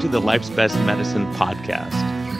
To the Life's Best Medicine podcast,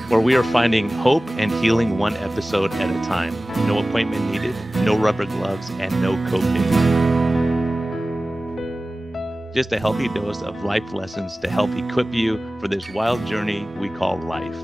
where we are finding hope and healing one episode at a time. No appointment needed, no rubber gloves, and no copay. Just a healthy dose of life lessons to help equip you for this wild journey we call life.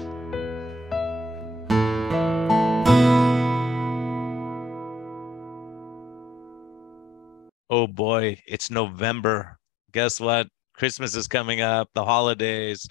Oh boy, it's November. Guess what? Christmas is coming up, the holidays.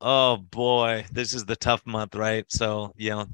Oh boy, this is the tough month, right? So, you know,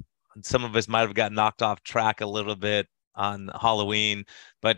some of us might have got knocked off track a little bit on Halloween, but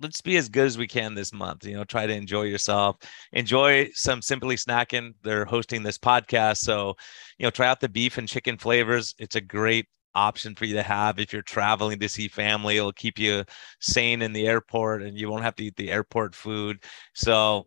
let's be as good as we can this month. You know, try to enjoy yourself. Enjoy some Simply Snackin'. They're hosting this podcast. So, you know, try out the beef and chicken flavors. It's a great option for you to have if you're traveling to see family. It'll keep you sane in the airport and you won't have to eat the airport food. So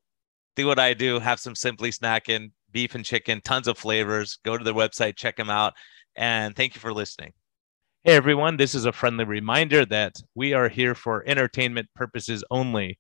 what I do, have some Simply Snackin', beef and chicken, tons of flavors. Go to their website, check them out. And thank you for listening. Hey everyone, this is a friendly reminder that we are here for entertainment purposes only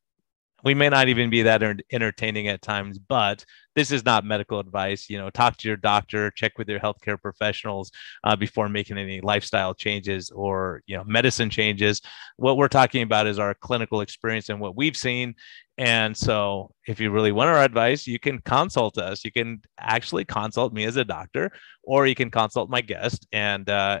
we may not even be that entertaining at times but this is not medical advice you know talk to your doctor check with your healthcare professionals uh, before making any lifestyle changes or you know medicine changes what we're talking about is our clinical experience and what we've seen and so if you really want our advice you can consult us. You can actually consult me as a doctor or you can consult my guest and uh,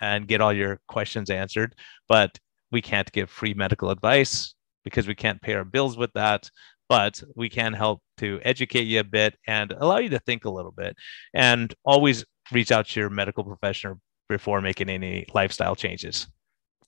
and get all your questions answered. But we can't give free medical advice because we can't pay our bills with that. But we can help to educate you a bit and allow you to think a little bit. And always reach out to your medical professional before making any lifestyle changes.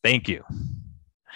Thank you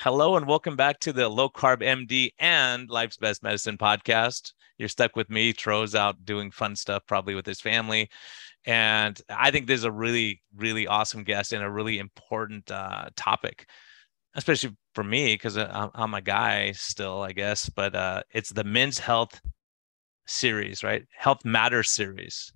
hello and welcome back to the low carb md and life's best medicine podcast you're stuck with me tro's out doing fun stuff probably with his family and i think this is a really really awesome guest and a really important uh, topic especially for me because uh, I'm a guy still, I guess. But uh, it's the men's health series, right? Health Matters series.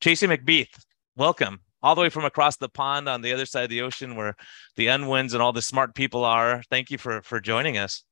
Tracey McBeath, welcome all the way from across the pond on the other side of the ocean, where the unwins and all the smart people are. Thank you for for joining us.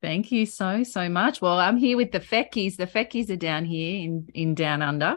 Thank you so so much. Well, I'm here with the Fettkes. The Fettkes are down here in in Down Under,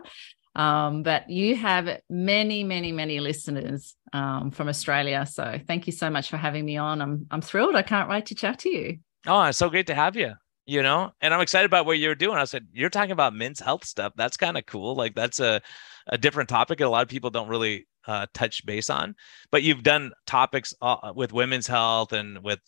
um, but you have many, many, many listeners um, from Australia. So thank you so much for having me on. I'm I'm thrilled. I can't wait to chat to you. Oh, it's so great to have you. You know, and I'm excited about what you're doing. I said you're talking about men's health stuff. That's kind of cool. Like that's a a different topic that a lot of people don't really uh, touch base on. But you've done topics uh, with women's health and with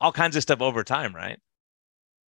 all kinds of stuff over time, right?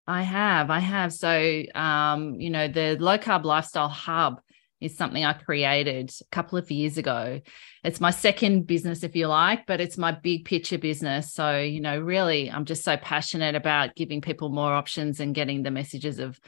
I have, I have. So, um, you know, the low carb lifestyle hub is something I created a couple of years ago. It's my second business, if you like, but it's my big picture business. So, you know, really, I'm just so passionate about giving people more options and getting the messages of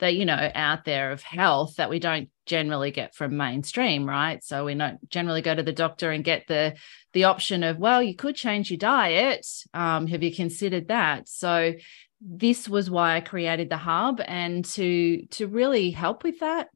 that, you know, out there of health that we don't generally get from mainstream, right? So we don't generally go to the doctor and get the the option of, well, you could change your diet. Um, have you considered that? So this was why I created the hub and to to really help with that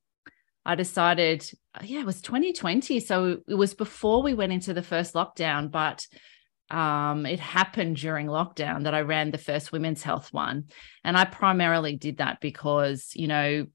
I decided yeah it was 2020 so it was before we went into the first lockdown but um, it happened during lockdown that I ran the first women's health one. And I primarily did that because you know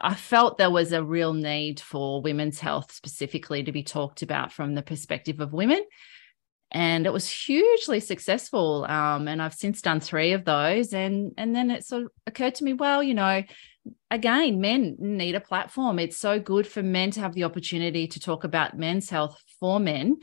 I felt there was a real need for women's health specifically to be talked about from the perspective of women. And it was hugely successful um, and i've since done three of those. And and then it sort of occurred to me well you know again men need a platform. It's so good for men to have the opportunity to talk about men's health for men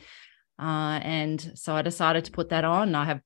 uh, and so i decided to put that on. I have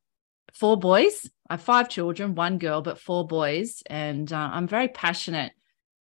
four boys. I have five children one girl but four boys. And uh, i'm very passionate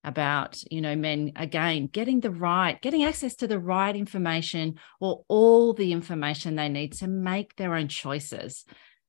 about you know men again getting the right getting access to the right information or all the information they need to make their own choices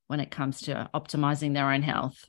when it comes to optimizing their own health.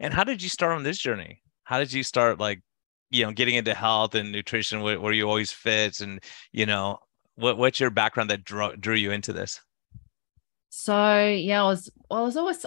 And how did you start on this journey? How did you start like you know getting into health and nutrition where, where you always fit and you know what what's your background that drew, drew you into this so yeah i was well, i was always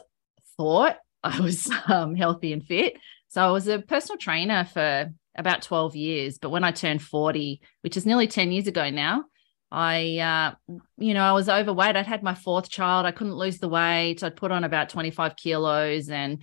thought i was um, healthy and fit so I was a personal trainer for about 12 years. But when I turned 40, which is nearly 10 years ago now, I, uh, you know, I was overweight. I'd had my fourth child. I couldn't lose the weight. I'd put on about 25 kilos. And,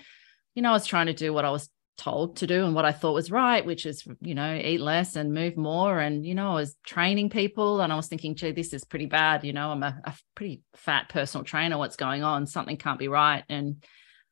you know, I was trying to do what I was told to do and what I thought was right, which is, you know, eat less and move more. And, you know, I was training people and I was thinking, gee, this is pretty bad. You know, I'm a, a pretty fat personal trainer. What's going on? Something can't be right. And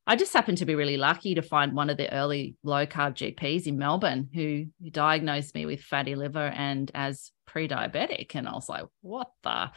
I just happened to be really lucky to find one of the early low carb GPs in Melbourne who, who diagnosed me with fatty liver and as pre diabetic. And I was like, what the?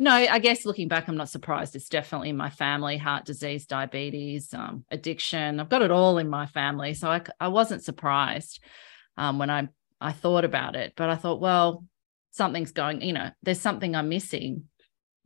No, I guess looking back, I'm not surprised. It's definitely in my family heart disease, diabetes, um, addiction. I've got it all in my family. So I, I wasn't surprised um, when I, I thought about it. But I thought, well, something's going, you know, there's something I'm missing.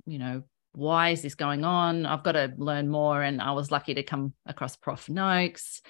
You know, why is this going on? I've got to learn more. And I was lucky to come across Prof. Noakes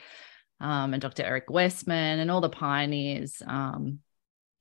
um, and Dr. Eric Westman and all the pioneers um,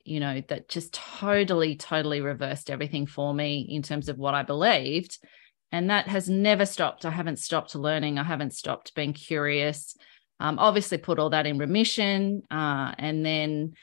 you know, that just totally, totally reversed everything for me in terms of what I believed. And that has never stopped. I haven't stopped learning. I haven't stopped being curious. Um, obviously, put all that in remission uh, and then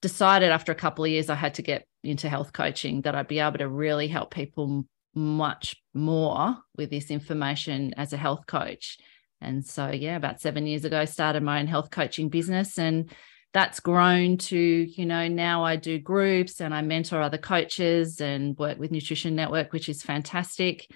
decided after a couple of years I had to get into health coaching that I'd be able to really help people much more with this information as a health coach. And so, yeah, about seven years ago, I started my own health coaching business and that's grown to you know now i do groups and i mentor other coaches and work with nutrition network which is fantastic.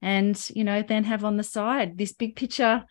And you know then have on the side this big picture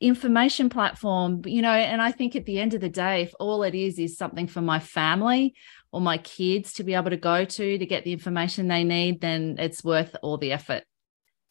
information platform you know and i think at the end of the day if all it is is something for my family or my kids to be able to go to to get the information they need then it's worth all the effort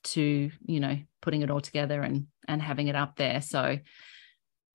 to you know putting it all together and and having it up there. So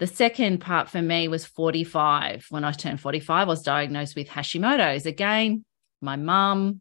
the second part for me was 45. When I turned 45, I was diagnosed with Hashimoto's. Again, my mum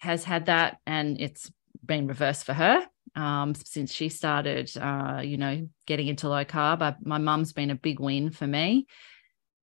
has had that and it's been reversed for her um, since she started, uh, you know, getting into low carb. I, my mum's been a big win for me.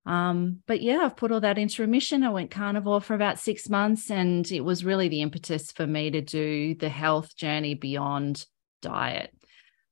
Um, but yeah, I've put all that into remission. I went carnivore for about six months, and it was really the impetus for me to do the health journey beyond diet.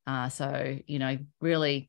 Uh, so, you know, really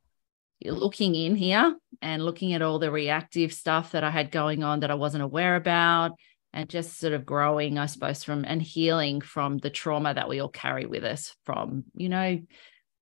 looking in here and looking at all the reactive stuff that I had going on that I wasn't aware about and just sort of growing, I suppose, from and healing from the trauma that we all carry with us from, you know,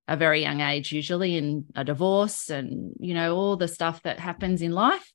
a very young age, usually in a divorce and, you know, all the stuff that happens in life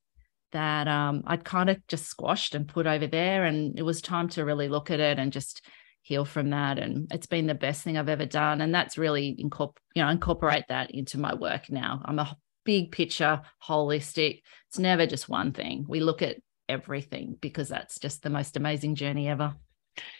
that um, I'd kind of just squashed and put over there. And it was time to really look at it and just heal from that and it's been the best thing i've ever done and that's really incorporate you know incorporate that into my work now i'm a big picture holistic it's never just one thing we look at everything because that's just the most amazing journey ever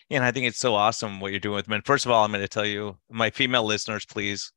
yeah, and I think it's so awesome what you're doing with men. First of all, I'm going to tell you, my female listeners, please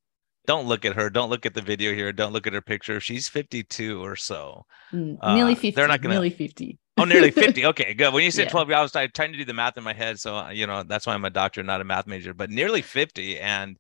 don't look at her. Don't look at the video here. Don't look at her picture. She's 52 or so. Mm, nearly 50. Uh, they're not going to. Nearly 50. Oh, nearly 50. Okay, good. When you said yeah. 12, I was trying to do the math in my head. So, uh, you know, that's why I'm a doctor, not a math major, but nearly 50 and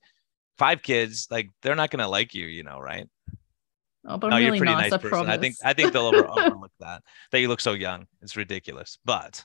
five kids, like they're not going to like you, you know, right? Oh, but no, really you're pretty nice, nice person. Promise. I think, I think they'll over- overlook that, that you look so young. It's ridiculous, but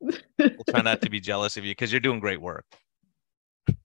we'll try not to be jealous of you because you're doing great work.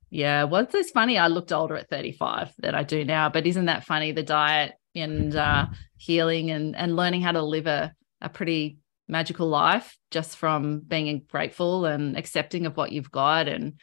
Yeah. Well, it's funny. I looked older at 35 than I do now, but isn't that funny? The diet and uh, healing and, and learning how to live a, a pretty magical life just from being grateful and accepting of what you've got. And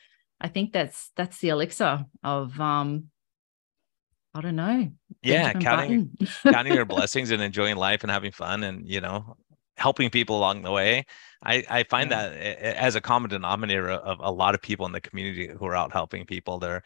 i think that's that's the elixir of um i don't know yeah counting counting your blessings and enjoying life and having fun and you know helping people along the way. I i find yeah. that as a common denominator of a lot of people in the community who are out helping people they're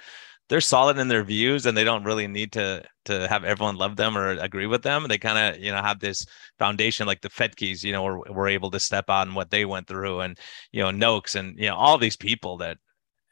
they're solid in their views and they don't really need to to have everyone love them or agree with them. They kind of you know have this foundation like the Fettkes you know were, were able to step out and what they went through and you know Noakes and you know all these people that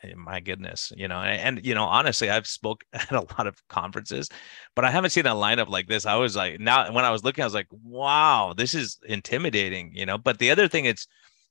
eh, my goodness you know and, and, you know honestly i've spoke at a lot of conferences but i haven't seen a lineup like this. I was like now when i was looking i was like wow this is intimidating you know but the other thing it's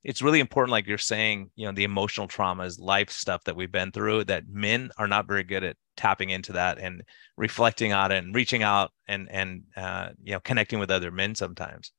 it's really important like you're saying you know the emotional traumas life stuff that we've been through that men are not very good at tapping into that and reflecting on it and reaching out and and uh, you know connecting with other men sometimes.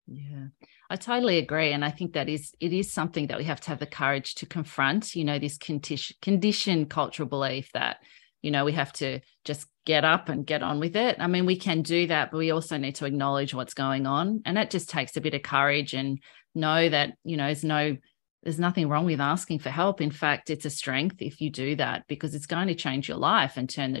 Yeah i totally agree and i think that is it is something that we have to have the courage to confront you know this condition conditioned cultural belief that you know we have to just get up and get on with it. I mean we can do that but we also need to acknowledge what's going on and that just takes a bit of courage and know that you know there's no there's nothing wrong with asking for help in fact it's a strength if you do that because it's going to change your life and turn the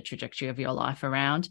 trajectory of your life around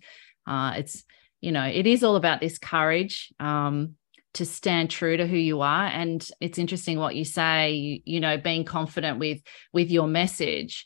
uh, it's you know, it is all about this courage um, to stand true to who you are. And it's interesting what you say, you, you know, being confident with with your message.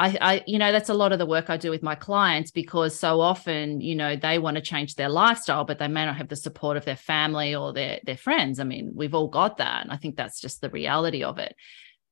I, I, you know, that's a lot of the work I do with my clients because so often, you know, they want to change their lifestyle, but they may not have the support of their family or their their friends. I mean, we've all got that, and I think that's just the reality of it.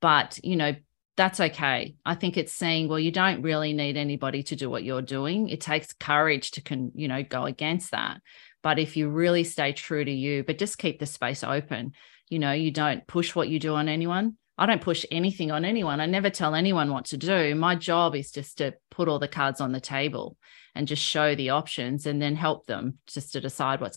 But you know, that's okay. I think it's saying, well, you don't really need anybody to do what you're doing. It takes courage to can, you know, go against that. But if you really stay true to you, but just keep the space open, you know, you don't push what you do on anyone. I don't push anything on anyone. I never tell anyone what to do. My job is just to put all the cards on the table and just show the options and then help them just to decide what's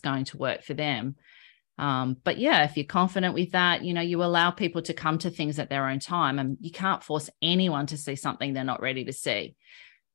going to work for them. Um, but yeah, if you're confident with that, you know, you allow people to come to things at their own time and you can't force anyone to see something they're not ready to see.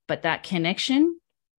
But that connection,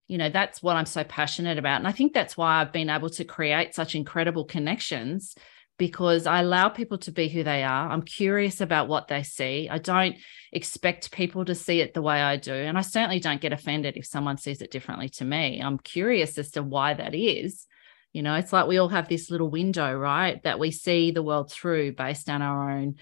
you know, that's what I'm so passionate about. And I think that's why I've been able to create such incredible connections because I allow people to be who they are. I'm curious about what they see. I don't expect people to see it the way I do. And I certainly don't get offended if someone sees it differently to me. I'm curious as to why that is. You know, it's like we all have this little window, right? That we see the world through based on our own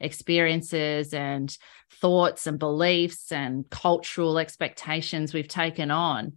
experiences and thoughts and beliefs and cultural expectations we've taken on.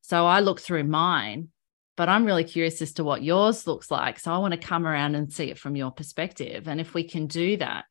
So I look through mine, but I'm really curious as to what yours looks like. So I want to come around and see it from your perspective. And if we can do that,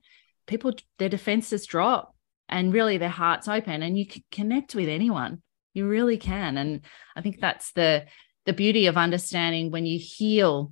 people, their defenses drop and really their hearts open and you can connect with anyone. You really can. And I think that's the the beauty of understanding when you heal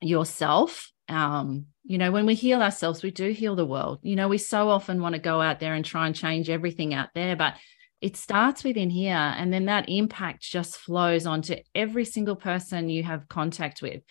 yourself um, you know when we heal ourselves we do heal the world you know we so often want to go out there and try and change everything out there but it starts within here and then that impact just flows onto every single person you have contact with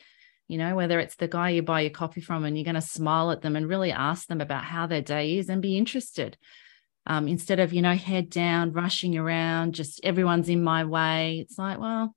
you know whether it's the guy you buy your coffee from and you're going to smile at them and really ask them about how their day is and be interested um, instead of you know head down rushing around just everyone's in my way it's like well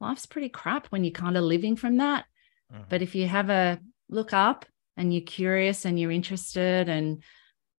life's pretty crap when you're kind of living from that. Mm-hmm. But if you have a look up and you're curious and you're interested, and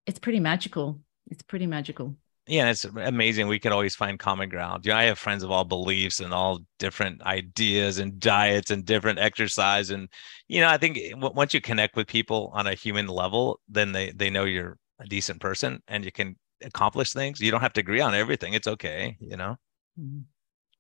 it's pretty magical. It's pretty magical. Yeah, it's amazing. We can always find common ground. Know, I have friends of all beliefs and all different ideas and diets and different exercise. And, you know, I think once you connect with people on a human level, then they, they know you're a decent person and you can accomplish things. You don't have to agree on everything. It's okay, you know? Mm-hmm.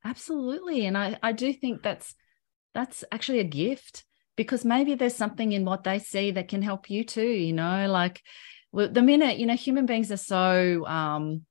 Absolutely. And I, I do think that's that's actually a gift because maybe there's something in what they see that can help you too, you know, like the minute, you know, human beings are so um,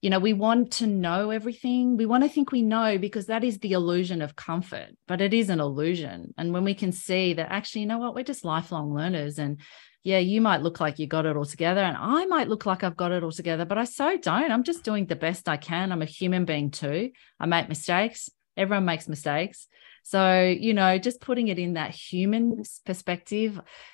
you know, we want to know everything. We want to think we know because that is the illusion of comfort, but it is an illusion. And when we can see that actually, you know what, we're just lifelong learners and yeah, you might look like you got it all together, and I might look like I've got it all together, but I so don't. I'm just doing the best I can. I'm a human being too. I make mistakes. Everyone makes mistakes. So, you know, just putting it in that human perspective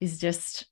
is just,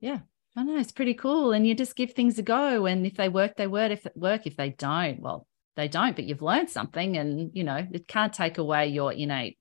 yeah, I know it's pretty cool. And you just give things a go. And if they work, they work. If it work, if they don't, well, they don't, but you've learned something and, you know, it can't take away your innate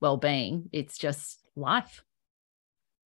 well being. It's just life.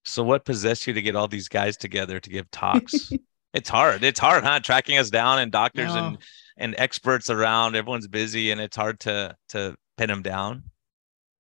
So what possessed you to get all these guys together to give talks? it's hard. It's hard, huh? Tracking us down and doctors and and experts around. Everyone's busy and it's hard to to pin them down.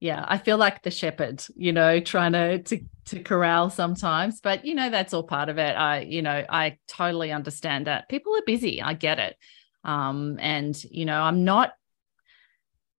Yeah, I feel like the shepherd, you know, trying to to to corral sometimes, but you know that's all part of it. I, you know, I totally understand that. People are busy. I get it. Um and you know, I'm not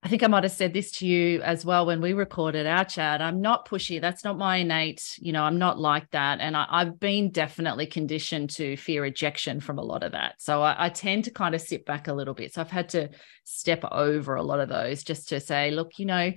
I think I might have said this to you as well when we recorded our chat. I'm not pushy. That's not my innate, you know, I'm not like that. And I, have been definitely conditioned to fear rejection from a lot of that. So I, I, tend to kind of sit back a little bit. So I've had to step over a lot of those just to say, look, you know,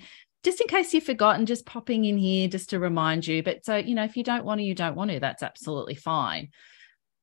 just in case you've forgotten, just popping in here just to remind you. But so, you know, if you don't want to, you don't want to, that's absolutely fine.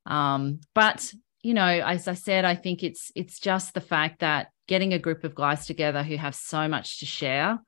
Um, but you know, as I said, I think it's it's just the fact that getting a group of guys together who have so much to share.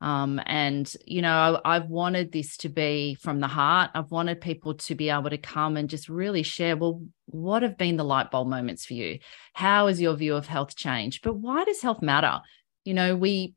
Um, and you know, I've wanted this to be from the heart. I've wanted people to be able to come and just really share. Well, what have been the light bulb moments for you? How has your view of health changed? But why does health matter? You know, we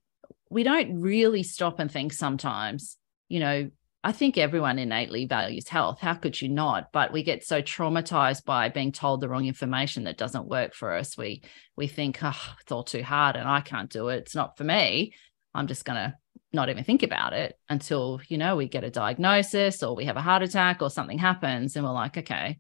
we don't really stop and think sometimes. You know, I think everyone innately values health. How could you not? But we get so traumatized by being told the wrong information that doesn't work for us. We we think, oh, it's all too hard and I can't do it. It's not for me. I'm just gonna not even think about it until you know we get a diagnosis or we have a heart attack or something happens and we're like okay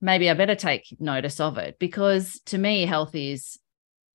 maybe i better take notice of it because to me health is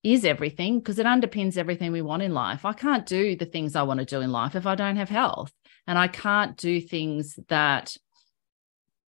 is everything because it underpins everything we want in life i can't do the things i want to do in life if i don't have health and i can't do things that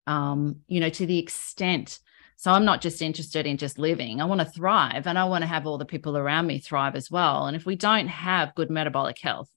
um you know to the extent so I'm not just interested in just living. I want to thrive and I want to have all the people around me thrive as well. And if we don't have good metabolic health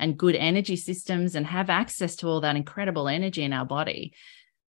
and good energy systems and have access to all that incredible energy in our body,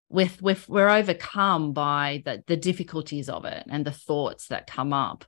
with, with we're overcome by the, the difficulties of it and the thoughts that come up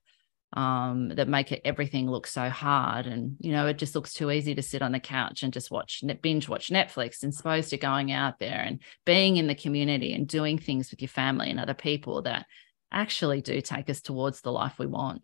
um, that make it everything look so hard. And, you know, it just looks too easy to sit on the couch and just watch, binge watch Netflix, as opposed to going out there and being in the community and doing things with your family and other people that actually do take us towards the life we want.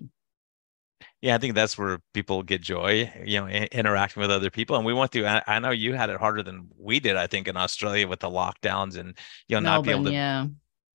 Yeah, I think that's where people get joy, you know, interacting with other people. And we went through, I, I, know you had it harder than we did, I think, in Australia with the lockdowns and, you know, Melbourne, not be able to, yeah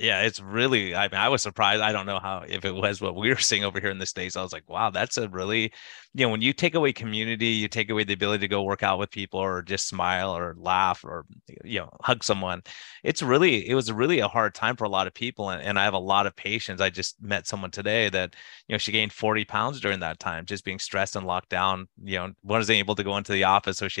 yeah, it's really. I mean, I was surprised. I don't know how if it was what we were seeing over here in the states. I was like, wow, that's a really, you know, when you take away community, you take away the ability to go work out with people or just smile or laugh or you know hug someone. It's really, it was really a hard time for a lot of people, and, and I have a lot of patients. I just met someone today that you know she gained forty pounds during that time, just being stressed and locked down. You know, wasn't able to go into the office, so she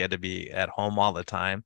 had to be at home all the time.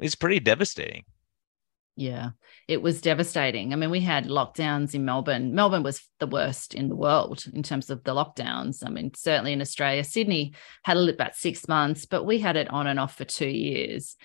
It's pretty devastating. Yeah, it was devastating. I mean, we had lockdowns in Melbourne. Melbourne was the worst in the world in terms of the lockdowns. I mean, certainly in Australia, Sydney had about six months, but we had it on and off for two years.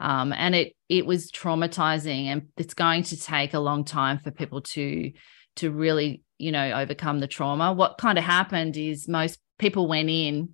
Um, and it it was traumatizing, and it's going to take a long time for people to to really, you know, overcome the trauma. What kind of happened is most people went in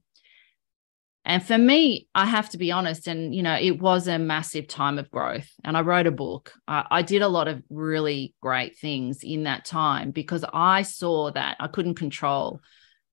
and for me, I have to be honest, and you know, it was a massive time of growth. And I wrote a book. I, I, did a lot of really great things in that time because I saw that I couldn't control,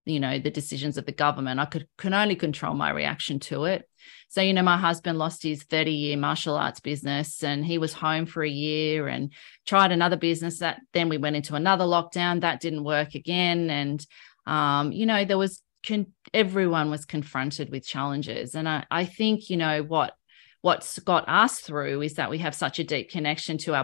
you know, the decisions of the government. I could can only control my reaction to it. So, you know, my husband lost his 30 year martial arts business and he was home for a year and tried another business that then we went into another lockdown. That didn't work again. And um, you know, there was con- everyone was confronted with challenges. And I, I think you know what what's got us through is that we have such a deep connection to our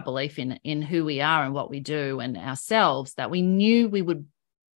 belief in in who we are and what we do and ourselves that we knew we would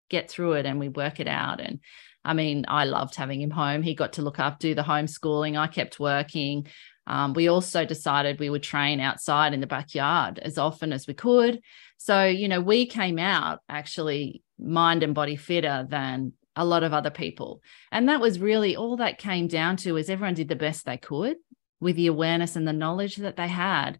get through it and we work it out. And i mean i loved having him home. He got to look up do the homeschooling. I kept working. Um, we also decided we would train outside in the backyard as often as we could. So you know we came out actually mind and body fitter than a lot of other people. And that was really all that came down to is everyone did the best they could with the awareness and the knowledge that they had.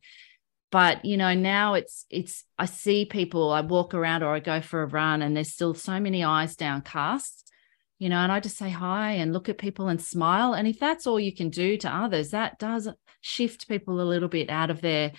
But you know, now it's it's I see people, I walk around or I go for a run and there's still so many eyes downcast, you know, and I just say hi and look at people and smile. And if that's all you can do to others, that does shift people a little bit out of their,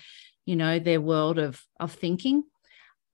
you know, their world of of thinking.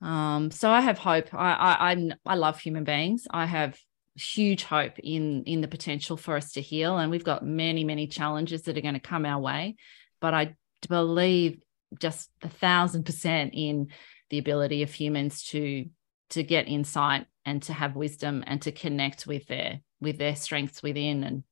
Um, so I have hope. I, I I I love human beings. I have huge hope in in the potential for us to heal and we've got many many challenges that are going to come our way but i believe just a thousand percent in the ability of humans to to get insight and to have wisdom and to connect with their with their strengths within and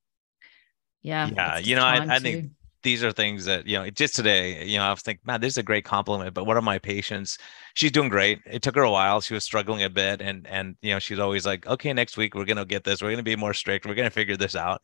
yeah yeah you know i, I think these are things that you know just today you know i was thinking man this is a great compliment but what are my patients she's doing great. It took her a while she was struggling a bit and and you know she's always like okay next week we're gonna get this we're gonna be more strict we're gonna figure this out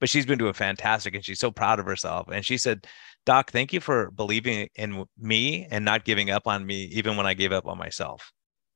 but she's been doing fantastic and she's so proud of herself and she said doc thank you for believing in me and not giving up on me even when i gave up on myself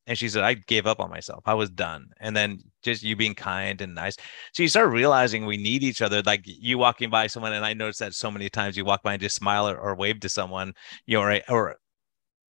and she said i gave up on myself. I was done. And then just you being kind and nice. So you start realizing we need each other like you walking by someone and i noticed that so many times you walk by and just smile or, or wave to someone you know or, or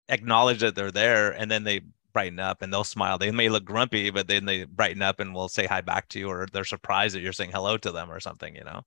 acknowledge that they're there and then they brighten up and they'll smile. They may look grumpy but then they brighten up and will say hi back to you or they're surprised that you're saying hello to them or something you know?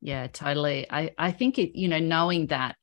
Yeah totally. I i think it you know knowing that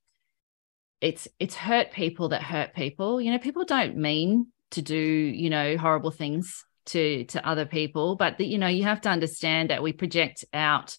it's it's hurt people that hurt people. You know people don't mean to do you know horrible things to to other people but that you know you have to understand that we project out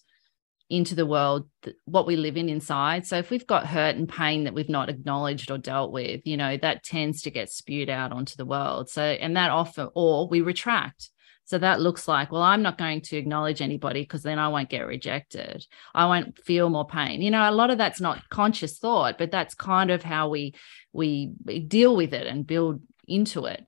into the world what we live in inside so if we've got hurt and pain that we've not acknowledged or dealt with you know that tends to get spewed out onto the world so and that often or we retract So that looks like, well, I'm not going to acknowledge anybody because then I won't get rejected. I won't feel more pain. You know, a lot of that's not conscious thought, but that's kind of how we we deal with it and build into it.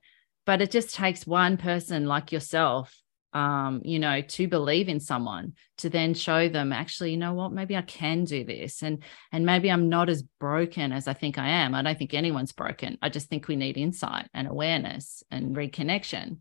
But it just takes one person like yourself um, you know, to believe in someone, to then show them actually, you know what, maybe I can do this. And and maybe I'm not as broken as I think I am. I don't think anyone's broken. I just think we need insight and awareness and reconnection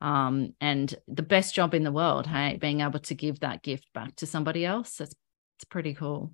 um, and the best job in the world hey being able to give that gift back to somebody else that's it's pretty cool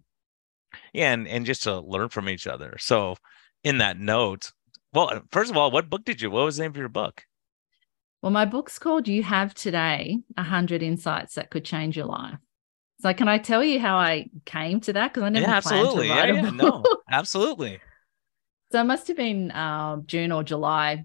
yeah and, and just to learn from each other so in that note well uh, first of all what book did you what was the name of your book? Well my book's called you have today 100 insights that could change your life. So can i tell you how i came to that? Because i never yeah, absolutely. Yeah, yeah. no absolutely. So it must have been uh, june or july.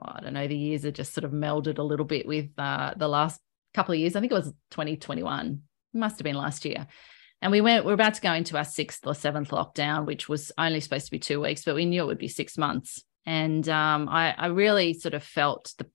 I don't know, the years are just sort of melded a little bit with uh, the last couple of years. I think it was 2021, it must have been last year. And we went, we are about to go into our sixth or seventh lockdown, which was only supposed to be two weeks, but we knew it would be six months. And um, I, I really sort of felt the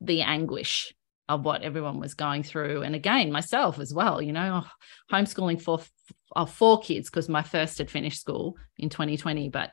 the anguish of what everyone was going through. And again, myself as well, you know, oh, homeschooling for uh, four kids because my first had finished school in 2020. But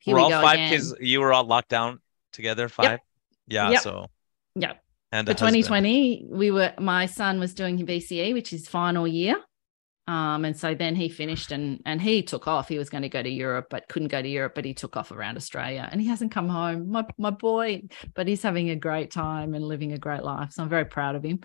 here we're we all five again. kids. You were all locked down together? Five? Yep. Yeah. Yep. So yeah. And for 2020, we were my son was doing VCE, which is final year. Um, and so then he finished and and he took off. He was going to go to Europe, but couldn't go to Europe, but he took off around Australia and he hasn't come home. My my boy, but he's having a great time and living a great life. So I'm very proud of him.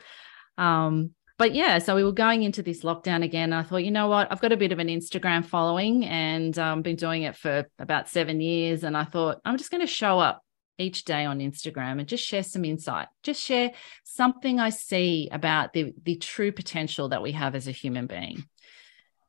Um, but yeah, so we were going into this lockdown again. I thought, you know what, I've got a bit of an Instagram following and um, been doing it for about seven years. And I thought, I'm just going to show up each day on Instagram and just share some insight. Just share something I see about the, the true potential that we have as a human being.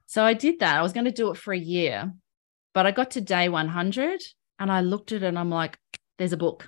So I did that. I was going to do it for a year, but I got to day 100 and I looked at it and I'm like, there's a book.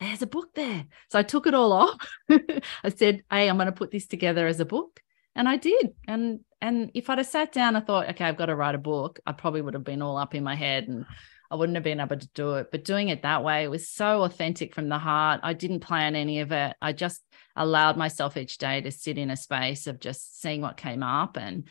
There's a book there. So I took it all off. I said, hey, I'm going to put this together as a book. And I did. And and if I'd have sat down, I thought, okay, I've got to write a book, I probably would have been all up in my head and I wouldn't have been able to do it. But doing it that way it was so authentic from the heart. I didn't plan any of it. I just allowed myself each day to sit in a space of just seeing what came up and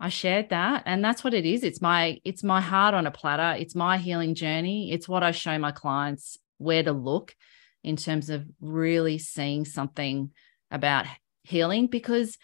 I shared that and that's what it is. It's my it's my heart on a platter. It's my healing journey. It's what I show my clients where to look in terms of really seeing something about healing because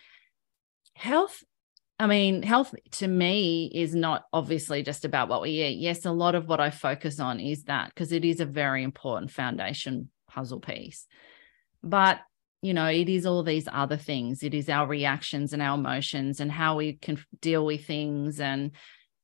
health I mean, health to me is not obviously just about what we eat. Yes, a lot of what I focus on is that because it is a very important foundation puzzle piece. But, you know, it is all these other things. It is our reactions and our emotions and how we can deal with things. And,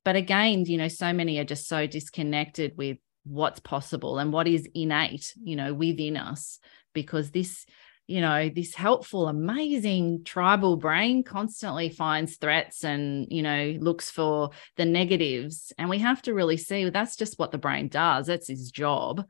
but again, you know, so many are just so disconnected with what's possible and what is innate, you know, within us because this you know this helpful amazing tribal brain constantly finds threats and you know looks for the negatives and we have to really see well, that's just what the brain does that's his job.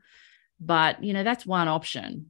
But you know that's one option.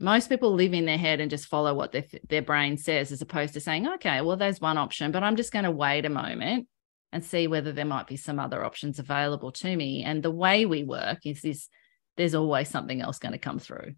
Most people live in their head and just follow what their, their brain says as opposed to saying okay well there's one option but i'm just going to wait a moment and see whether there might be some other options available to me. And the way we work is this there's always something else going to come through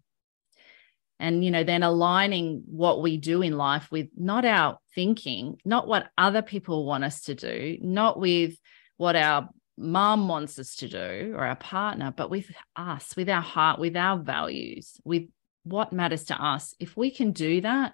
and you know then aligning what we do in life with not our thinking not what other people want us to do not with what our mom wants us to do or our partner but with us with our heart with our values with what matters to us. If we can do that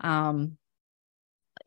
um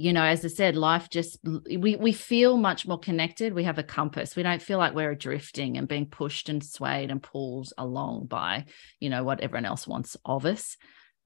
you know, as I said, life just we we feel much more connected. We have a compass. We don't feel like we're drifting and being pushed and swayed and pulled along by, you know, what everyone else wants of us.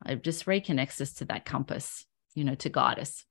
It just reconnects us to that compass, you know, to guide us.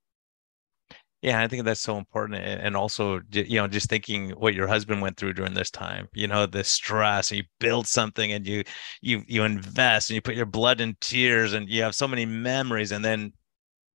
Yeah, I think that's so important, and also, you know, just thinking what your husband went through during this time. You know, the stress, you build something, and you you you invest, and you put your blood and tears, and you have so many memories, and then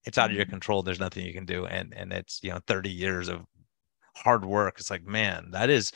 it's out of your mm-hmm. control. There's nothing you can do. And and it's, you know, 30 years of hard work. It's like, man, that is,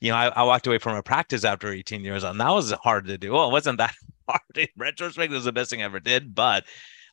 you know, I, I walked away from a practice after 18 years and that was hard to do. Well, it wasn't that hard. In retrospect, it was the best thing I ever did. But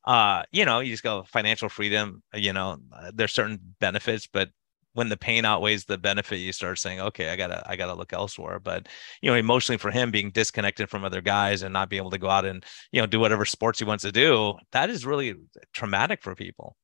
uh, you know, you just go financial freedom, you know, uh, there's certain benefits, but when the pain outweighs the benefit you start saying okay i gotta i gotta look elsewhere. But you know emotionally for him being disconnected from other guys and not being able to go out and you know do whatever sports he wants to do that is really traumatic for people.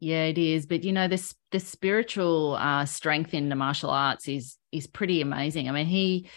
Yeah it is but you know this the spiritual uh strength in the martial arts is is pretty amazing. I mean he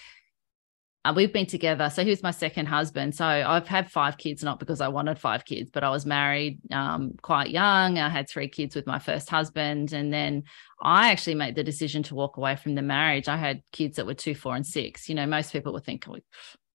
uh, we've been together. So he was my second husband. So I've had five kids, not because I wanted five kids, but I was married um, quite young. I had three kids with my first husband. And then I actually made the decision to walk away from the marriage. I had kids that were two, four, and six. You know, most people would think,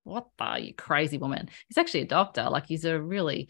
what the, you crazy woman? He's actually a doctor. Like he's a really,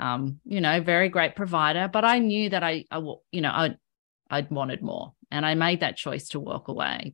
um, you know, very great provider. But I knew that I, I you know, I, I wanted more. And I made that choice to walk away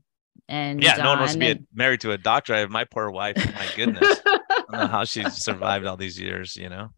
and yeah, no one wants to be then... married to a doctor. I have my poor wife. My goodness, I don't know how she survived all these years. You know.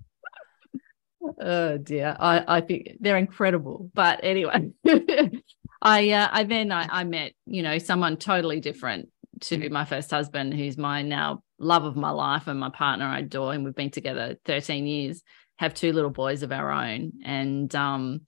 Oh dear, I I think they're incredible. But anyway, I uh, I then I, I met you know someone totally different to my first husband, who's my now love of my life and my partner. I adore him. We've been together 13 years, have two little boys of our own, and um,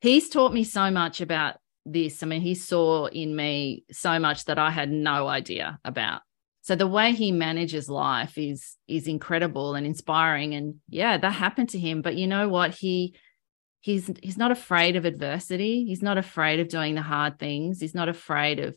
he's taught me so much about this. I mean, he saw in me so much that I had no idea about. So the way he manages life is is incredible and inspiring. And yeah, that happened to him. But you know what? He he's he's not afraid of adversity. He's not afraid of doing the hard things. He's not afraid of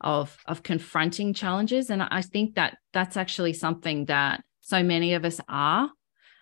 of of confronting challenges. And I think that that's actually something that so many of us are.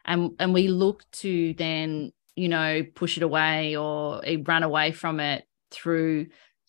And and we look to then, you know, push it away or eh, run away from it through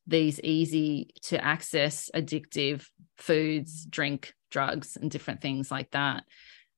these easy to access addictive foods, drink, drugs, and different things like that.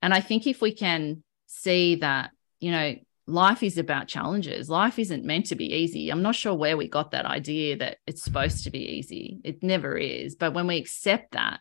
And I think if we can see that, you know, life is about challenges, life isn't meant to be easy. I'm not sure where we got that idea that it's supposed to be easy. It never is. But when we accept that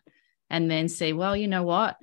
and then say, well, you know what?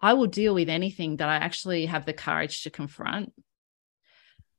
I will deal with anything that I actually have the courage to confront.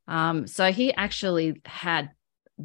Um, so he actually had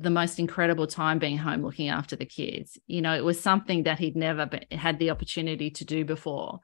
the most incredible time being home looking after the kids. You know, it was something that he'd never been, had the opportunity to do before.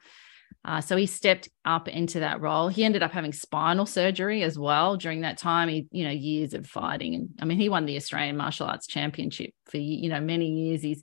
Uh, so he stepped up into that role. He ended up having spinal surgery as well during that time. He, you know, years of fighting, and I mean, he won the Australian Martial Arts Championship for you know many years. He's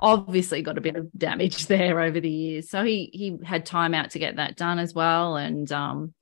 obviously got a bit of damage there over the years, so he he had time out to get that done as well. And um,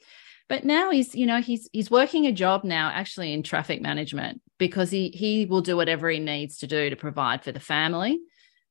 but now he's you know he's he's working a job now actually in traffic management because he he will do whatever he needs to do to provide for the family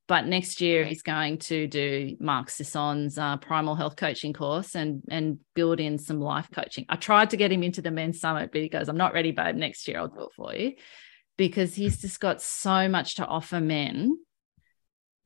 but next year he's going to do Mark Sisson's uh, primal health coaching course and and build in some life coaching. I tried to get him into the men's summit, but he goes, "I'm not ready, babe. Next year I'll do it for you," because he's just got so much to offer men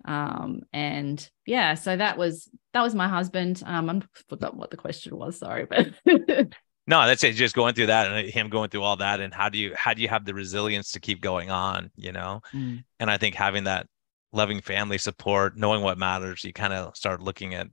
um and yeah so that was that was my husband. Um i forgot what the question was sorry but no that's it just going through that and him going through all that and how do you how do you have the resilience to keep going on you know? Mm. and i think having that loving family support knowing what matters you kind of start looking at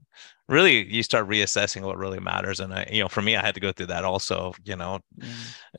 really you start reassessing what really matters. And i you know for me i had to go through that also you know mm.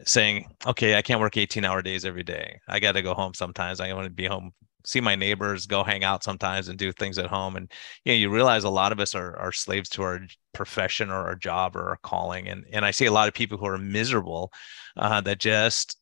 saying okay i can't work 18 hour days every day. I got to go home sometimes. I want to be home see my neighbors, go hang out sometimes and do things at home. And you know, you realize a lot of us are, are slaves to our profession or our job or our calling. And and I see a lot of people who are miserable uh, that just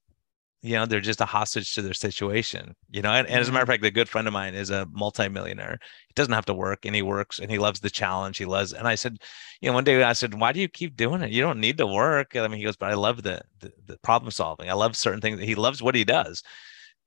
you know they're just a hostage to their situation you know and, and, as a matter of fact a good friend of mine is a multimillionaire he doesn't have to work and he works and he loves the challenge he loves and i said you know one day i said why do you keep doing it you don't need to work i mean he goes but i love the the, the problem solving i love certain things he loves what he does.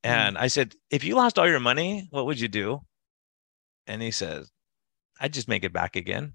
Mm. And I said, if you lost all your money, what would you do? And he says, I'd just make it back again.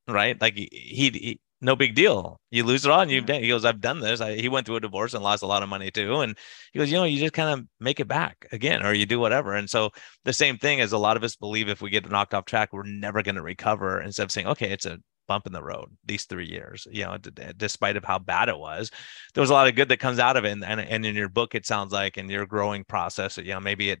Right. Like he, he, he no big deal. You lose it all and you yeah. he goes, I've done this. I, he went through a divorce and lost a lot of money too. And he goes, you know, you just kind of make it back again, or you do whatever. And so the same thing as a lot of us believe if we get knocked off track, we're never going to recover instead of saying, okay, it's a bump in the road these three years you know d- despite of how bad it was. There was a lot of good that comes out of it and, and, and in your book it sounds like in your growing process you know maybe it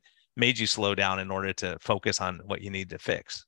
made you slow down in order to focus on what you need to fix.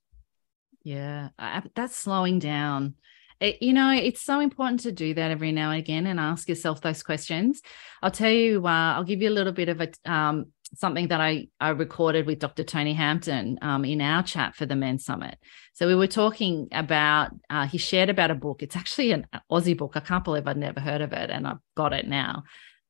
Yeah that's slowing down it, you know it's so important to do that every now and again and ask yourself those questions i'll tell you uh, i'll give you a little bit of a um, something that I, I recorded with Dr. Tony Hampton um, in our chat for the Men's Summit. So we were talking about, uh, he shared about a book. It's actually an Aussie book. I can't believe I'd never heard of it and I've got it now.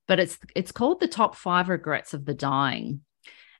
But it's it's called The Top Five Regrets of the Dying.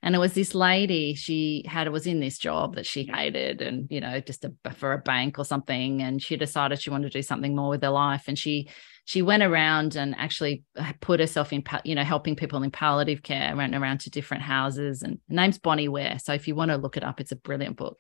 And it was this lady she had it was in this job that she hated and you know just a, for a bank or something and she decided she wanted to do something more with her life and she she went around and actually uh, put herself in you know helping people in palliative care went around to different houses and name's bronnie ware so if you want to look it up it's a brilliant book.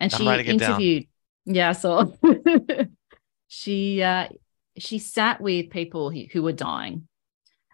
And I'm she interviewed yeah so she uh she sat with people who, who were dying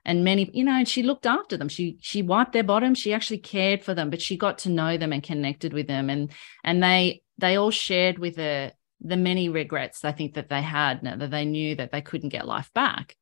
and many you know and she looked after them. She she wiped their bottom. She actually cared for them but she got to know them and connected with them. And and they they all shared with her the many regrets I think that they had now that they knew that they couldn't get life back.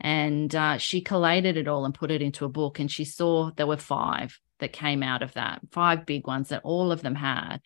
And uh, she collated it all and put it into a book and she saw there were five that came out of that five big ones that all of them had.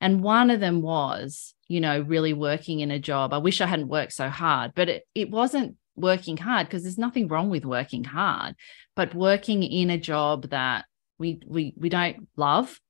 And one of them was you know really working in a job. I wish i hadn't worked so hard but it, it wasn't working hard because there's nothing wrong with working hard but working in a job that we we we don't love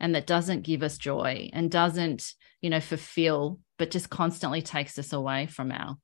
and that doesn't give us joy and doesn't you know fulfill but just constantly takes us away from our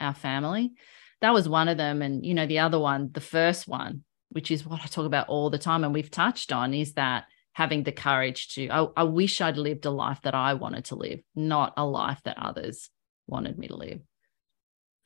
our family. That was one of them. And you know the other one the first one which is what i talk about all the time and we've touched on is that having the courage to I, I wish i'd lived a life that i wanted to live not a life that others wanted me to live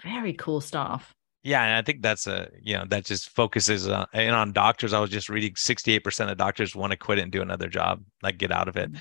very cool stuff. Yeah, and I think that's a you know that just focuses on and on doctors. I was just reading 68% of doctors want to quit it and do another job, like get out of it. Mm-hmm.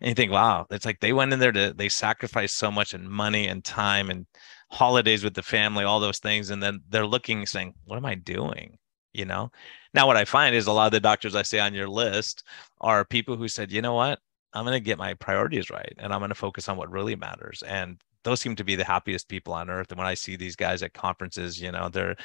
And you think, wow, it's like they went in there to they sacrificed so much in money and time and holidays with the family, all those things, and then they're looking saying, what am I doing? You know. Now what I find is a lot of the doctors I say on your list are people who said, you know what, I'm going to get my priorities right and I'm going to focus on what really matters. And those seem to be the happiest people on earth and when i see these guys at conferences you know they're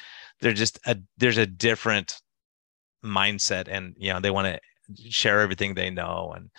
they're just a there's a different mindset and you know they want to share everything they know and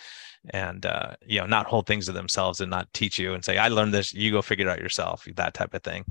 and uh you know not hold things to themselves and not teach you and say i learned this you go figure it out yourself that type of thing.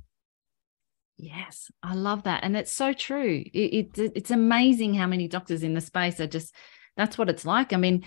Yes i love that and it's so true it, it it's amazing how many doctors in the space are just that's what it's like i mean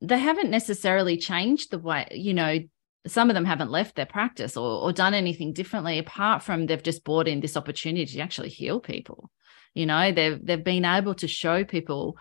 they haven't necessarily changed the way you know some of them haven't left their practice or, or done anything differently apart from they've just brought in this opportunity to actually heal people. You know they've they've been able to show people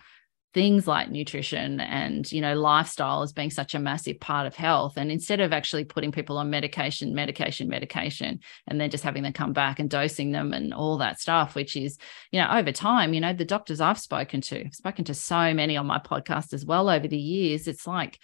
things like nutrition and you know lifestyle as being such a massive part of health. And instead of actually putting people on medication medication medication and then just having them come back and dosing them and all that stuff which is you know over time you know the doctors i've spoken to I've spoken to so many on my podcast as well over the years it's like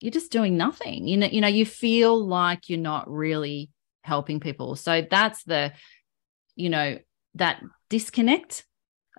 you're just doing nothing you know you know you feel like you're not really helping people. So that's the you know that disconnect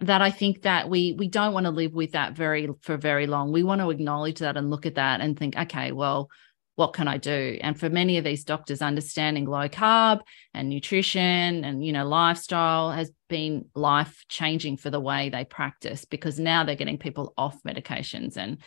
that i think that we we don't want to live with that very for very long. We want to acknowledge that and look at that and think okay well what can i do? And for many of these doctors understanding low carb and nutrition and you know lifestyle has been life changing for the way they practice because now they're getting people off medications. And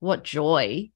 what joy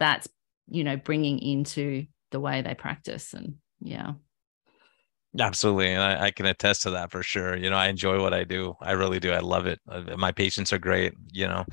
that's you know bringing into the way they practice and yeah. Absolutely and I, I, can attest to that for sure you know i enjoy what i do i really do i love it uh, my patients are great you know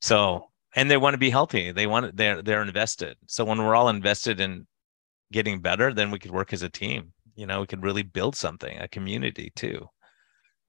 so and they want to be healthy they want they're they're invested so when we're all invested in getting better then we could work as a team you know we could really build something a community too.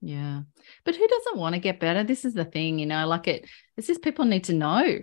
Yeah but who doesn't want to get better? This is the thing you know like it this is people need to know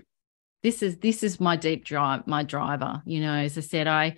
this is this is my deep drive my driver you know as i said i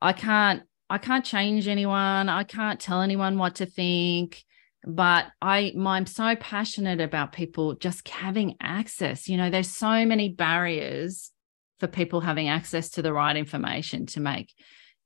i can't i can't change anyone. I can't tell anyone what to think but i i'm so passionate about people just having access. You know there's so many barriers for people having access to the right information to make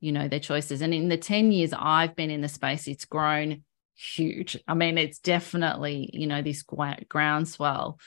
you know their choices. And in the 10 years i've been in the space it's grown huge. I mean it's definitely you know this groundswell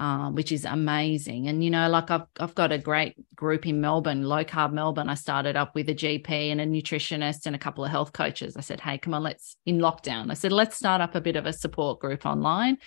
um, which is amazing. And you know, like I've I've got a great group in Melbourne, low carb Melbourne. I started up with a GP and a nutritionist and a couple of health coaches. I said, hey, come on, let's in lockdown. I said, let's start up a bit of a support group online.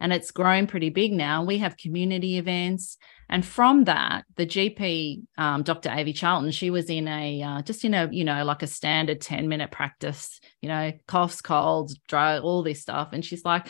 And it's grown pretty big now. We have community events. And from that, the GP, um, Dr. Avi Charlton, she was in a uh, just in a, you know, like a standard 10 minute practice, you know, coughs, colds, dry, all this stuff. And she's like,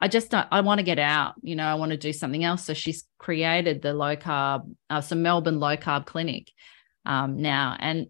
I just don't, I want to get out, you know, I want to do something else. So she's created the low carb, uh, some Melbourne low carb clinic um, now. And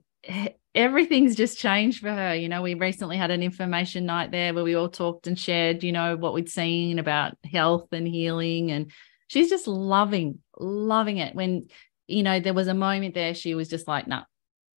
everything's just changed for her. You know, we recently had an information night there where we all talked and shared, you know, what we'd seen about health and healing. And she's just loving, loving it. When, you know, there was a moment there, she was just like, no, nah,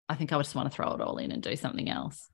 I think I just want to throw it all in and do something else.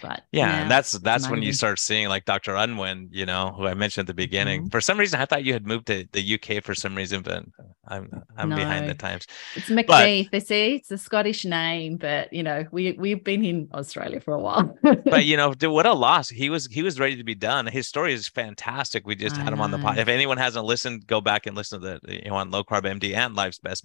But yeah, and that's that's when you start seeing like Dr. Unwin, you know, who I mentioned at the beginning. Mm-hmm. For some reason, I thought you had moved to the UK for some reason, but I'm I'm no, behind the times. It's McBeath. They say it's a Scottish name, but you know, we we've been in Australia for a while. but you know, what a loss. He was he was ready to be done. His story is fantastic. We just I had know. him on the pod. If anyone hasn't listened, go back and listen to the you know on low carb MD and Life's Best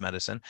Medicine.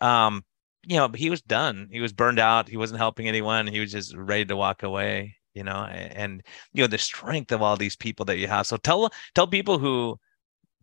Um, you know, he was done. He was burned out. He wasn't helping anyone. He was just ready to walk away. You know, and you know the strength of all these people that you have. So tell tell people who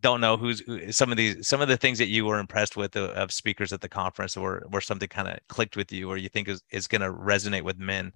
don't know who's who, some of these some of the things that you were impressed with of, of speakers at the conference, or or something kind of clicked with you, or you think is is going to resonate with men.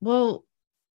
Well,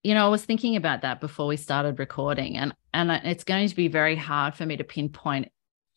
you know, I was thinking about that before we started recording, and and it's going to be very hard for me to pinpoint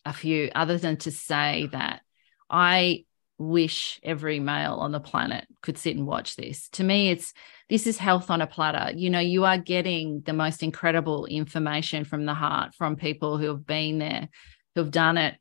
a few, other than to say that I wish every male on the planet could sit and watch this. To me, it's this is health on a platter. You know, you are getting the most incredible information from the heart from people who have been there, who've done it,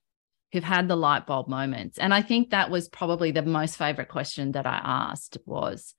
who've had the light bulb moments. And I think that was probably the most favorite question that I asked was,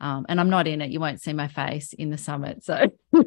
um, and I'm not in it. You won't see my face in the summit. So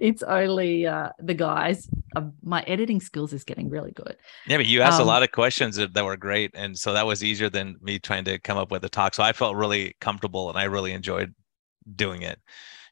it's only uh, the guys. My editing skills is getting really good. Yeah, but you asked um, a lot of questions that, that were great. And so that was easier than me trying to come up with a talk. So I felt really comfortable and I really enjoyed doing it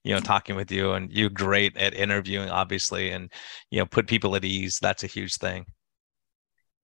you know talking with you and you're great at interviewing obviously and you know put people at ease that's a huge thing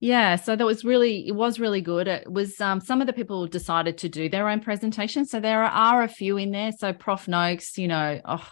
yeah, so that was really it was really good. It was um, some of the people decided to do their own presentation, so there are a few in there. So Prof Noakes, you know, oh,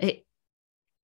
it,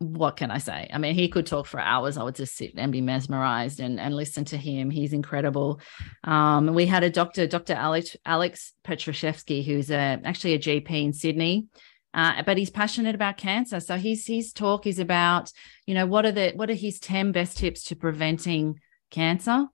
what can I say? I mean, he could talk for hours. I would just sit and be mesmerized and, and listen to him. He's incredible. Um, we had a doctor, Dr. Alex Alex Petruszewski, who's a, actually a GP in Sydney. Uh, but he's passionate about cancer. So his his talk is about, you know, what are the what are his 10 best tips to preventing cancer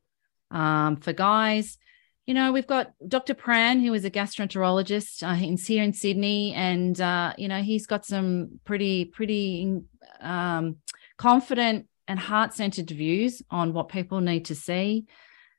um, for guys. You know, we've got Dr. Pran, who is a gastroenterologist uh, in here in Sydney, and uh, you know he's got some pretty pretty um, confident and heart-centered views on what people need to see.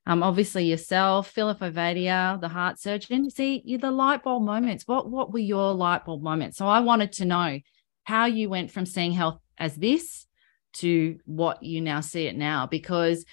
Um, obviously yourself, Philip Ovadia, the heart surgeon. See, the light bulb moments. What what were your light bulb moments? So I wanted to know how you went from seeing health as this to what you now see it now, because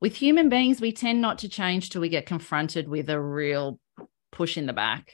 with human beings, we tend not to change till we get confronted with a real push in the back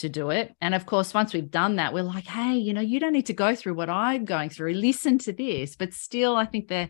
to do it. And of course, once we've done that, we're like, hey, you know, you don't need to go through what I'm going through. Listen to this. But still, I think there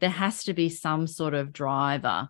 there has to be some sort of driver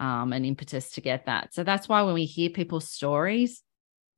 um, and impetus to get that. So that's why when we hear people's stories,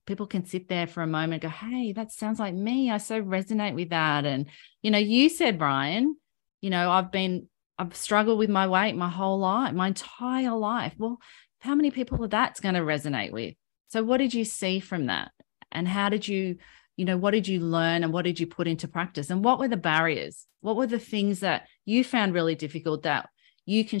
people can sit there for a moment go, hey, that sounds like me. I so resonate with that. And, you know, you said, Brian, you know, I've been I've struggled with my weight my whole life, my entire life. Well, how many people are that's going to resonate with? So, what did you see from that? And how did you, you know, what did you learn and what did you put into practice? And what were the barriers? What were the things that you found really difficult that you can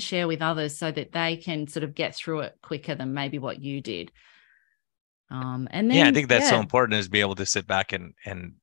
share with others so that they can sort of get through it quicker than maybe what you did? Um, and then, yeah, I think that's yeah. so important is be able to sit back and and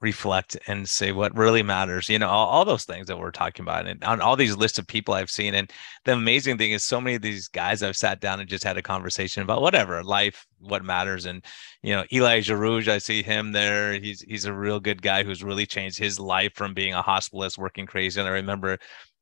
reflect and say what really matters you know all, all, those things that we're talking about and on all these lists of people i've seen and the amazing thing is so many of these guys i've sat down and just had a conversation about whatever life what matters and you know eli Jarouge, i see him there he's he's a real good guy who's really changed his life from being a hospitalist working crazy and i remember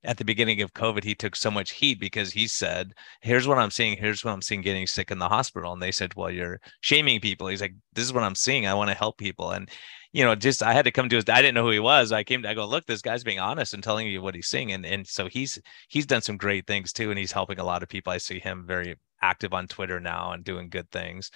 at the beginning of COVID, he took so much heat because he said, Here's what I'm seeing. Here's what I'm seeing getting sick in the hospital. And they said, Well, you're shaming people. He's like, This is what I'm seeing. I want to help people. And you know, just I had to come to his. I didn't know who he was. I came to I go, look, this guy's being honest and telling you what he's seeing, and and so he's he's done some great things too, and he's helping a lot of people. I see him very active on Twitter now and doing good things.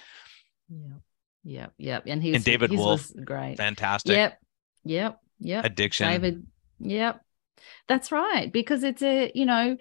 Yeah, yep, yep. And he's and David Wolf, great, fantastic. Yep, yep, yep. Addiction, David. Yep, that's right. Because it's a you know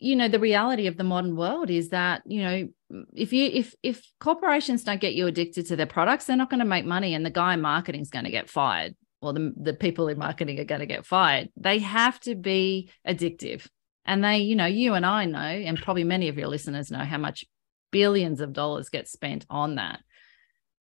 you know the reality of the modern world is that you know if you if if corporations don't get you addicted to their products they're not going to make money and the guy in marketing is going to get fired or the, the people in marketing are going to get fired. They have to be addictive. And they you know you and i know and probably many of your listeners know how much billions of dollars get spent on that.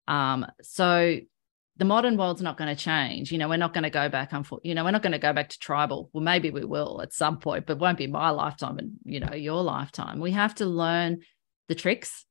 Um so the modern world's not going to change. You know, we're not going to go back you know, we're not going to go back to tribal. Well, maybe we will at some point, but won't be my lifetime and, you know, your lifetime. We have to learn the tricks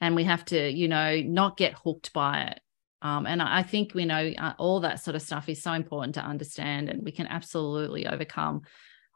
and we have to, you know, not get hooked by it. Um, and I think, we know, uh, all that sort of stuff is so important to understand and we can absolutely overcome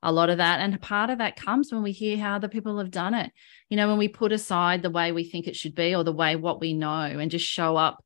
a lot of that. And part of that comes when we hear how other people have done it. You know, when we put aside the way we think it should be or the way what we know and just show up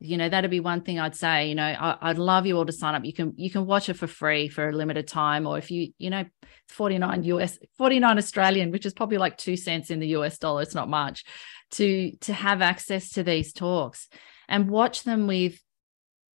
you know that'd be one thing i'd say you know I, would love you all to sign up. You can you can watch it for free for a limited time or if you you know 49 us 49 australian which is probably like two cents in the us dollar it's not much to to have access to these talks and watch them with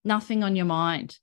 nothing on your mind.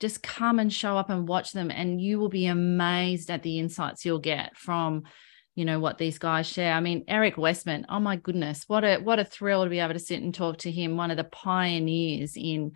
Just come and show up and watch them and you will be amazed at the insights you'll get from you know what these guys share. I mean, Eric Westman, oh my goodness, what a what a thrill to be able to sit and talk to him, one of the pioneers in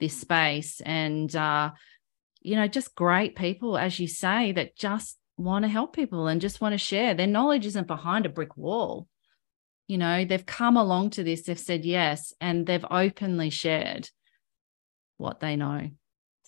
this space, and uh, you know, just great people, as you say, that just want to help people and just want to share. Their knowledge isn't behind a brick wall. You know, they've come along to this, they've said yes, and they've openly shared what they know.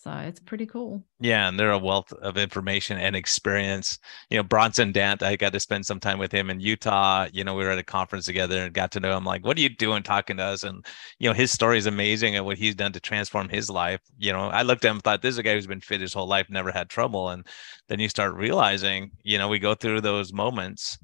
So it's pretty cool. Yeah, and they're a wealth of information and experience. You know, Bronson Dant, I got to spend some time with him in Utah. You know, we were at a conference together and got to know him. Like, what are you doing talking to us? And you know, his story is amazing and what he's done to transform his life. You know, I looked at him, and thought this is a guy who's been fit his whole life, never had trouble. And then you start realizing, you know, we go through those moments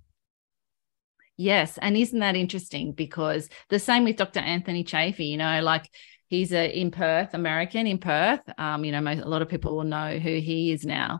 Yes. And isn't that interesting? Because the same with Dr. Anthony Chaffee, you know, like He's a in Perth, American in Perth. Um, you know, most, a lot of people will know who he is now.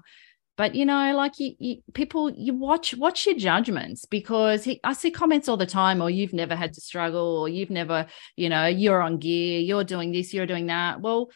But you know, like you, you people, you watch watch your judgments because he, I see comments all the time. Or you've never had to struggle, or you've never, you know, you're on gear, you're doing this, you're doing that. Well,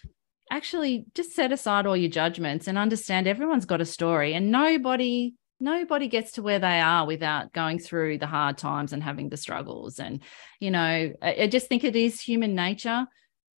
actually, just set aside all your judgments and understand everyone's got a story, and nobody nobody gets to where they are without going through the hard times and having the struggles and you know I, I, just think it is human nature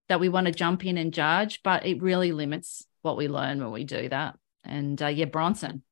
that we want to jump in and judge, but it really limits what we learn when we do that. And uh, yeah, Bronson,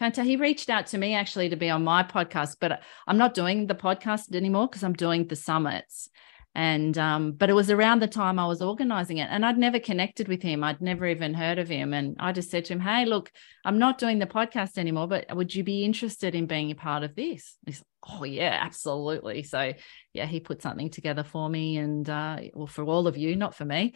Fanta, he reached out to me actually to be on my podcast, but I'm not doing the podcast anymore because I'm doing the summits. And um, but it was around the time I was organizing it, and I'd never connected with him. I'd never even heard of him. And I just said to him, Hey, look, I'm not doing the podcast anymore, but would you be interested in being a part of this? He's oh yeah, absolutely. So yeah, he put something together for me and uh, well for all of you, not for me.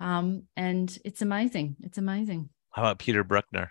Um, and it's amazing. It's amazing. How about Peter Brukner?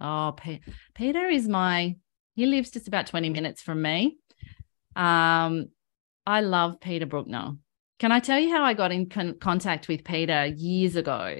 Oh, P- Peter is my. He lives just about twenty minutes from me. Um, I love Peter Brukner. Can I tell you how I got in con- contact with Peter years ago?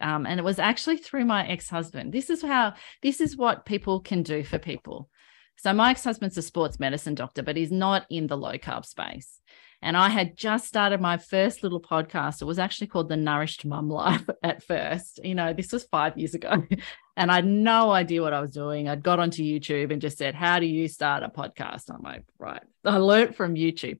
Um, and it was actually through my ex-husband. This is how. This is what people can do for people. So my ex-husband's a sports medicine doctor, but he's not in the low carb space. And I had just started my first little podcast. It was actually called The Nourished Mum Life at first. You know, this was five years ago. And I had no idea what I was doing. I'd got onto YouTube and just said, How do you start a podcast? I'm like, Right. I learned from YouTube.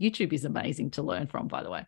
YouTube is amazing to learn from, by the way.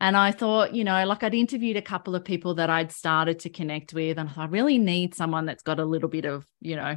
And I thought, you know, like I'd interviewed a couple of people that I'd started to connect with. And I thought, I really need someone that's got a little bit of, you know,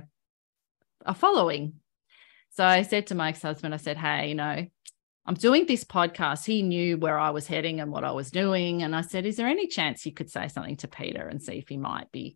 a following. So I said to my ex-husband, I said, Hey, you know, I'm doing this podcast. He knew where I was heading and what I was doing. And I said, Is there any chance you could say something to Peter and see if he might be?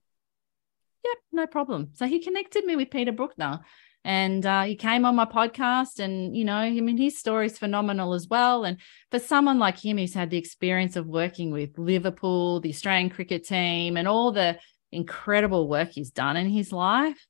Yep, no problem. So he connected me with Peter Brukner and uh, he came on my podcast. And, you know, I mean, his story is phenomenal as well. And for someone like him who's had the experience of working with Liverpool, the Australian cricket team, and all the incredible work he's done in his life,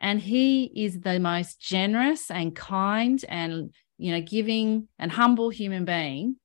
and he is the most generous and kind and you know giving and humble human being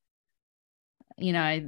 you know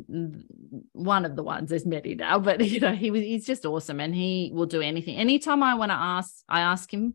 one of the ones is many now but you know he was he's just awesome and he will do anything. Anytime i want to ask i ask him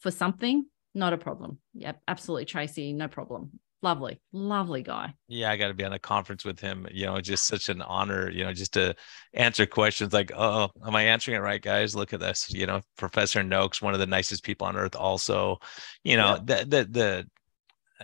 for something not a problem. Yep absolutely tracey no problem. Lovely lovely guy. Yeah i got to be on a conference with him you know just such an honor you know just to answer questions like oh am i answering it right guys? Look at this you know professor noakes one of the nicest people on earth also. You know yeah. the, the the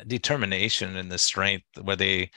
determination and the strength where they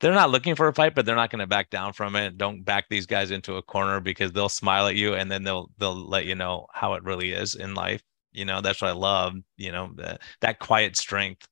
they're not looking for a fight but they're not going to back down from it don't back these guys into a corner because they'll smile at you and then they'll they'll let you know how it really is in life you know that's what i love you know that that quiet strength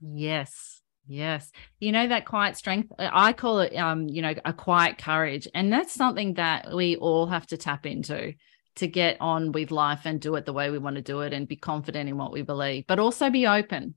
Yes. Yes. You know, that quiet strength, I call it, um, you know, a quiet courage. And that's something that we all have to tap into to get on with life and do it the way we want to do it and be confident in what we believe, but also be open.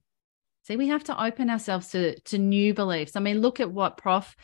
See, we have to open ourselves to, to new beliefs. I mean, look at what Prof.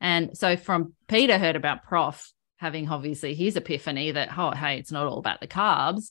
And so from Peter heard about Prof having obviously his epiphany that, oh, hey, it's not all about the carbs.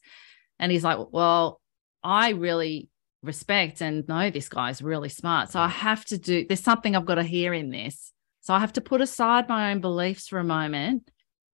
And he's like, well, I really respect and know this guy's really smart. So I have to do, there's something I've got to hear in this. So I have to put aside my own beliefs for a moment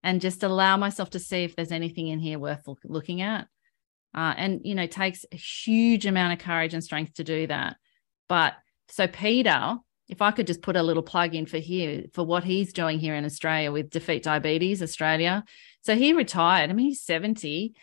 and just allow myself to see if there's anything in here worth look, looking at. Uh, and, you know, takes a huge amount of courage and strength to do that. But so Peter, if I could just put a little plug in for here for what he's doing here in Australia with Defeat Diabetes Australia. So he retired. I mean, he's 70,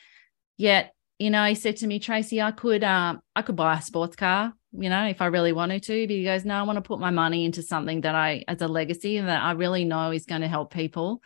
yet you know, he said to me, Tracey, I could um I could buy a sports car, you know, if I really wanted to. But he goes, No, I want to put my money into something that I as a legacy and that I really know is going to help people.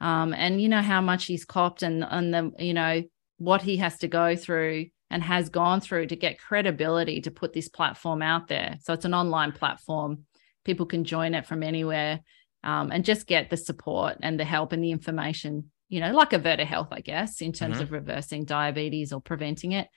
Um, and you know how much he's copped and and the, you know, what he has to go through and has gone through to get credibility to put this platform out there. So it's an online platform. People can join it from anywhere um, and just get the support and the help and the information you know, like Virta Health, I guess, in terms mm-hmm. of reversing diabetes or preventing it.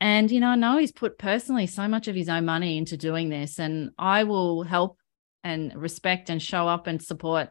And, you know, I know he's put personally so much of his own money into doing this, and I will help and respect and show up and support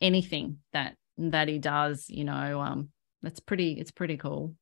anything that that he does. You know, um, that's pretty. It's pretty cool.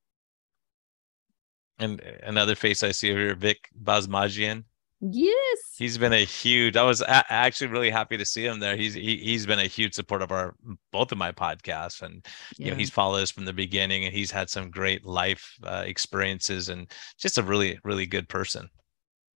And another face I see here, Vic Basmajian. Yes. He's been a huge. I was a- actually really happy to see him there. He's he, he's been a huge support of our both of my podcasts, and yeah. you know he's followed us from the beginning, and he's had some great life uh, experiences, and just a really really good person.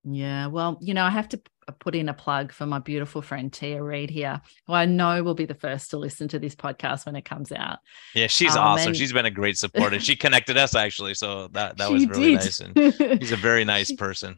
Yeah, well, you know, I have to put in a plug for my beautiful friend Tia Reed here, who I know will be the first to listen to this podcast when it comes out. Yeah, she's um, awesome. And... She's been a great supporter. she connected us actually, so that that was really did. nice. And he's a very nice person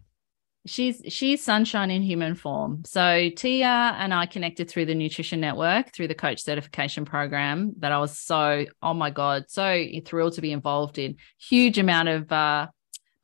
she's she's sunshine in human form. So Tia and I connected through the nutrition network through the coach certification program that I was so oh my god so thrilled to be involved in. Huge amount of uh,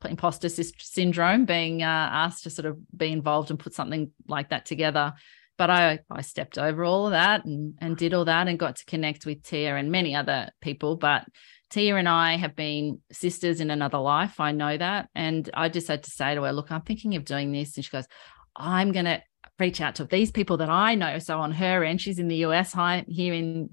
imposter syndrome being uh, asked to sort of be involved and put something like that together. But I I stepped over all of that and and did all that and got to connect with Tia and many other people. But Tia and I have been sisters in another life. I know that. And I just had to say to her, look, I'm thinking of doing this. And she goes, I'm going to reach out to these people that I know. So on her end, she's in the US, hi, here in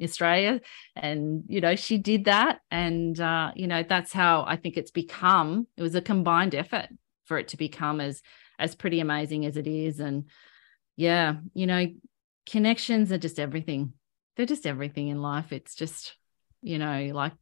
Australia. And, you know, she did that. And, uh, you know, that's how I think it's become, it was a combined effort for it to become as, as pretty amazing as it is. And yeah, you know, connections are just everything. They're just everything in life. It's just, you know, like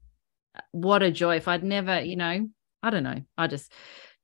what a joy if i'd never you know i don't know i just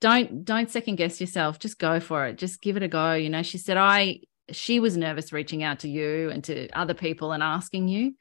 don't don't second guess yourself. Just go for it. Just give it a go. You know she said i she was nervous reaching out to you and to other people and asking you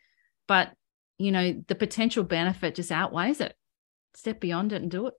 but you know the potential benefit just outweighs it. Step beyond it and do it.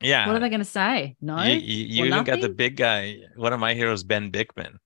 Yeah. What are they going to say? No you, you, you even got the big guy one of my heroes ben bikman.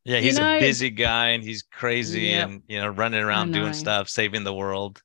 Yeah he's you know, a busy guy and he's crazy yep. and you know running around doing stuff saving the world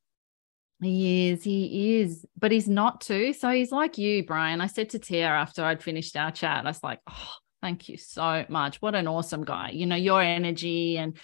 he is, he is, but he's not too. So he's like you, Brian. I said to Tia after I'd finished our chat, I was like, oh, thank you so much. What an awesome guy. You know, your energy and,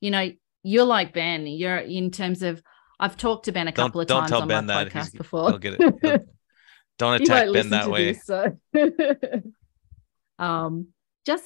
you know, you're like Ben. You're in terms of, I've talked to Ben a couple don't, of times on ben my podcast He's, before. He'll get it. He'll, don't attack Ben that way. This, so. um, just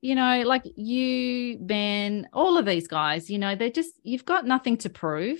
you know, like you, Ben, all of these guys, you know, they're just, you've got nothing to prove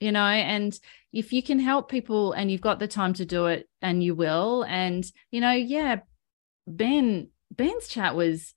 you know and if you can help people and you've got the time to do it and you will and you know yeah ben ben's chat was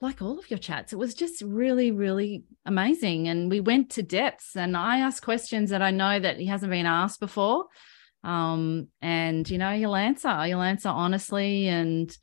like all of your chats. It was just really really amazing and we went to depths and i asked questions that i know that he hasn't been asked before um and you know he'll answer. He'll answer honestly and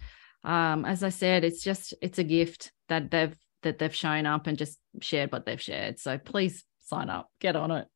um as i said it's just it's a gift that they've that they've shown up and just shared what they've shared. So please sign up, get on it.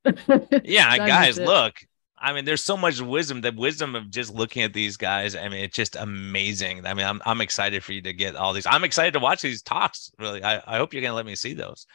yeah, guys, look. I mean, there's so much wisdom. The wisdom of just looking at these guys. I mean, it's just amazing. I mean, I'm I'm excited for you to get all these. I'm excited to watch these talks. Really, I, I hope you're gonna let me see those.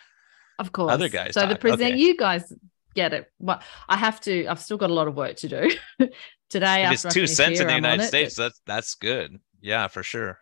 Of course, other guys. So talk. the present, okay. you guys get it. Well, I have to. I've still got a lot of work to do today. It's two cents in the United States. It, that's that's good. Yeah, for sure.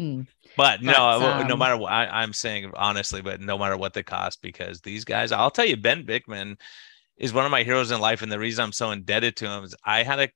Mm. But no, well, no um, matter what, I, I'm saying honestly, but no matter what the cost, because these guys, I'll tell you, Ben Bikman is one of my heroes in life, and the reason I'm so indebted to him is I had a,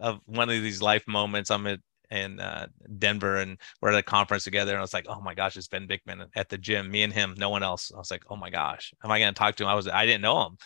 of one of these life moments. I'm at in uh, Denver, and we're at a conference together, and I was like, oh my gosh, it's Ben Bikman at the gym, me and him, no one else. I was like, oh my gosh, am I going to talk to him? I was, I didn't know him.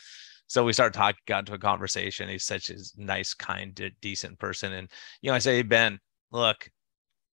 So we started talking, got into a conversation. He's such a nice, kind, decent person. And, you know, I say, hey, Ben, look,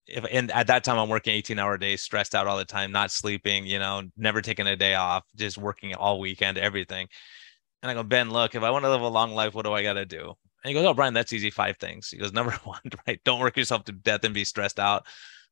if and at that time I'm working 18 hour days, stressed out all the time, not sleeping, you know, never taking a day off, just working all weekend, everything. And I go, Ben, look, if I want to live a long life, what do I got to do? And he goes, Oh, Brian, that's easy. Five things. He goes, Number one, right? Don't work yourself to death and be stressed out.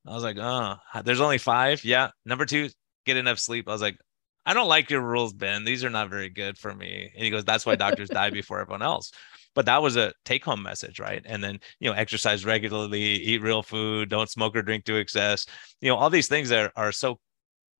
I was like, Oh, there's only five. Yeah. Number two, get enough sleep. I was like, I don't like your rules, Ben. These are not very good for me. And he goes, That's why doctors die before everyone else but that was a take home message right? And then you know exercise regularly eat real food don't smoke or drink to excess you know all these things are, are so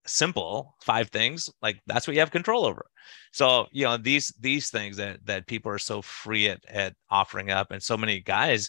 simple five things like that's what you have control over. So you know these these things that that people are so free at at offering up and so many guys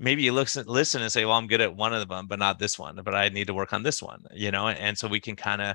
maybe you listen listen and say well i'm good at one of them but not this one but i need to work on this one you know? And so we can kind of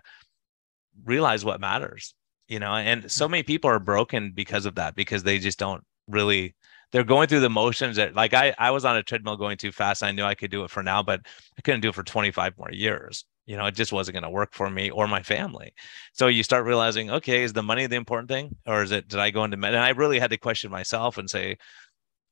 realize what matters you know? And so mm. many people are broken because of that because they just don't really they're going through the motions that like I I was on a treadmill going too fast. I knew I could do it for now, but I couldn't do it for 25 more years. You know, it just wasn't going to work for me or my family. So you start realizing, okay, is the money the important thing, or is it did I go into med? And I really had to question myself and say,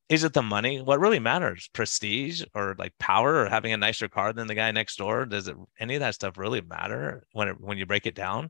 is it the money? What really matters? Prestige or like power or having a nicer car than the guy next door? Does it any of that stuff really matter when it, when you break it down?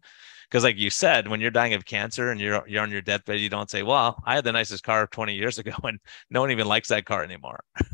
Because like you said when you're dying of cancer and you're you're on your deathbed you don't say well i had the nicest car 20 years ago and no one even likes that car anymore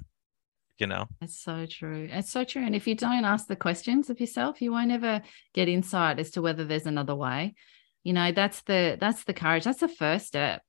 you know It's so true. It's so true. And if you don't ask the questions of yourself, you won't ever get insight as to whether there's another way. You know, that's the that's the courage. That's the first step.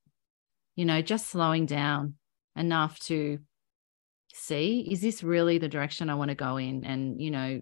You know, just slowing down enough to see is this really the direction I want to go in? And you know,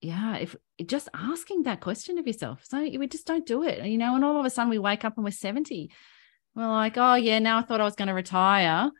yeah, if just asking that question of yourself. So we just don't do it, you know, and all of a sudden we wake up and we're 70. We're like, oh yeah, now I thought I was going to retire.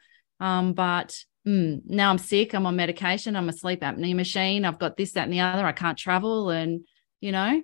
Um, but mm, now I'm sick, I'm on medication, I'm a sleep apnea machine, I've got this, that, and the other. I can't travel. And you know,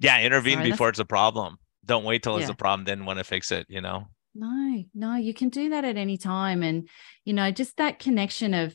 yeah intervene Sorry, before it's a problem don't wait till it's a problem then want to fix it you know No, no, you can do that at any time. And, you know, just that connection of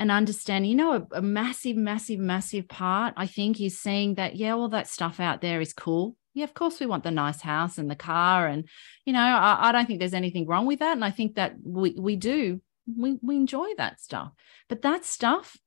an understanding, you know, a, a massive, massive, massive part, I think, is seeing that, yeah, all that stuff out there is cool. Yeah, of course, we want the nice house and the car. And, you know, I, I don't think there's anything wrong with that. And I think that we, we do, we, we enjoy that stuff. But that stuff,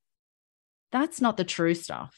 that's not the true stuff.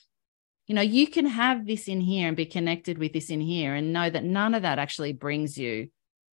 You know, you can have this in here and be connected with this in here and know that none of that actually brings you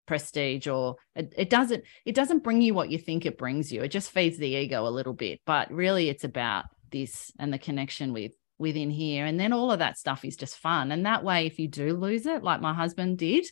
prestige or it, it doesn't it doesn't bring you what you think it brings you. It just feeds the ego a little bit but really it's about this and the connection with within here. And then all of that stuff is just fun. And that way if you do lose it like my husband did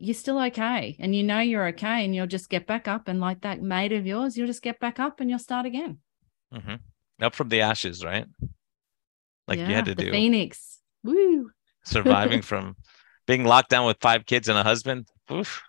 you're still okay. And you know you're okay and you'll just get back up and like that mate of yours you'll just get back up and you'll start again. Hmm up from the ashes right? Like you had to the do. phoenix. Woo. Surviving from being locked down with five kids and a husband Oof.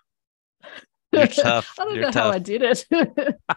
You're tough. i don't You're know how i did it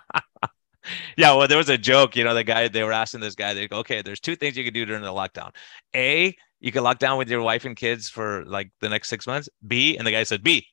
Yeah, well, there was a joke. You know, the guy they were asking this guy, they go, "Okay, there's two things you can do during the lockdown. A, you can lock down with your wife and kids for like the next six months. B, and the guy said B.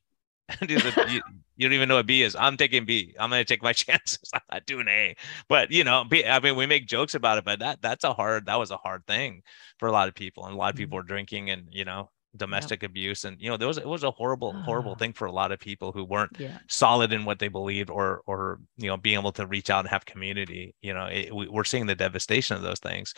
And he said, you, you don't even know what B is. I'm taking B. I'm gonna take my chances. I'm not doing A. But you know, B, I mean, we make jokes about it, but that that's a hard. That was a hard thing for a lot of people, and a lot of Mhm. people were drinking and you know domestic abuse, and you know there was it was a horrible horrible Ah. thing for a lot of people who weren't yeah. solid in what they believed or or you know being able to reach out and have community you know it, we, we're seeing the devastation of those things.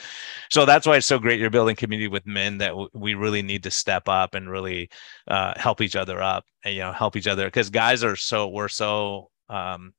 So that's why it's so great you're building community with men that w- we really need to step up and really uh, help each other up and you know help each other because guys are so we're so um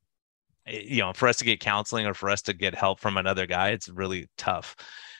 eh, you know for us to get counseling or for us to get help from another guy it's really tough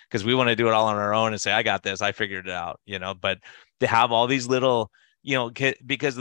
because we want to do it all on our own and say i got this i figured it out you know but to have all these little you know because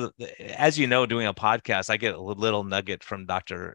as you know doing a podcast i get a little nugget from dr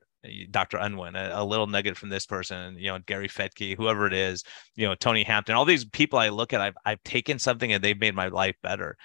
dr unwin a, a little nugget from this person you know gary fettke whoever it is you know tony hampton all these people i look at i've, I've taken something and they've made my life better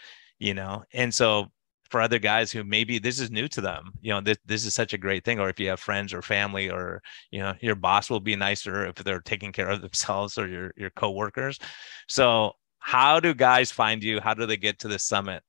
you know? And so for other guys who maybe this is new to them you know this, this is such a great thing. Or if you have friends or family or you know your boss will be nicer if they're taking care of themselves or your your coworkers. So how do guys find you how do they get to the summit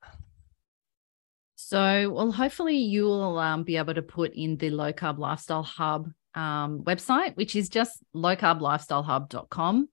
so well hopefully you'll um, be able to put in the low carb lifestyle hub um, website which is just lowcarblifestylehub.com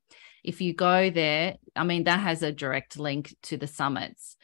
if you go there i mean that has a direct link to the summits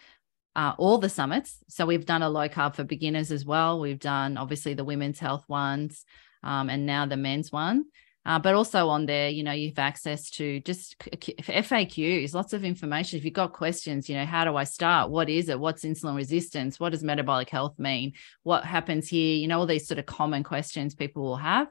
uh, all the summits. So we've done a low carb for beginners as well. We've done obviously the women's health ones um, and now the men's one. Uh, but also on there, you know, you have access to just FAQs, lots of information. If you've got questions, you know, how do I start? What is it? What's insulin resistance? What does metabolic health mean? What happens here? You know, all these sort of common questions people will have.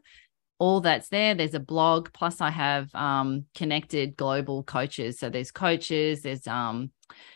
All that's there. There's a blog. Plus, I have um, connected global coaches. So there's coaches. There's um,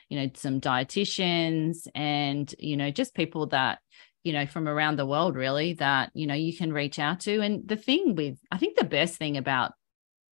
you know some dietitians and you know just people that you know from around the world really that you know you can reach out to and the thing with i think the best thing about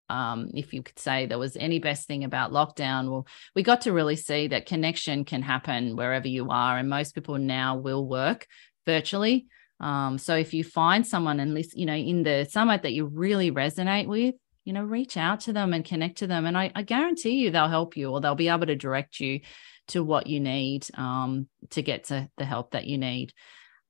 um, if you could say there was any best thing about lockdown, well, we got to really see that connection can happen wherever you are, and most people now will work virtually. Um, so if you find someone and listen, you know, in the summit that you really resonate with, you know, reach out to them and connect to them, and I, I guarantee you they'll help you or they'll be able to direct you to what you need um, to get to the help that you need.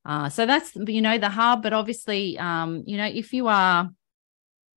Uh, so that's you know the hub, but obviously um, you know if you are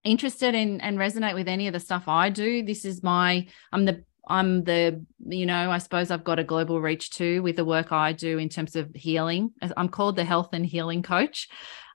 interested in and resonate with any of the stuff I do, this is my I'm the I'm the you know I suppose I've got a global reach too with the work I do in terms of healing. I'm called the health and healing coach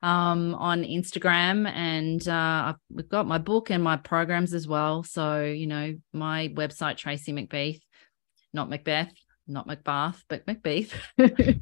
um, on Instagram, and uh, we've got my book and my programs as well. So you know my website Tracey McBeath not Macbeth, not Macbeth, but Macbeth.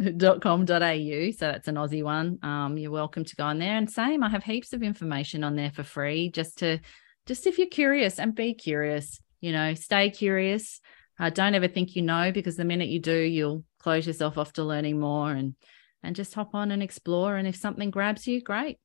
.com.au so that's an aussie one. Um you're welcome to go on there. And same i have heaps of information on there for free just to just if you're curious and be curious you know stay curious. Uh, don't ever think you know because the minute you do you'll close yourself off to learning more and and just hop on and explore. And if something grabs you great.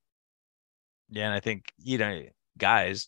Yeah and i think you know guys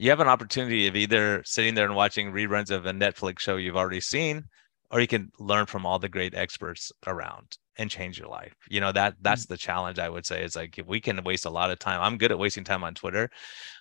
you have an opportunity of either sitting there and watching reruns of a Netflix show you've already seen, or you can learn from all the great experts around and change your life. You know, that that's mm-hmm. the challenge I would say is like if we can waste a lot of time. I'm good at wasting time on Twitter.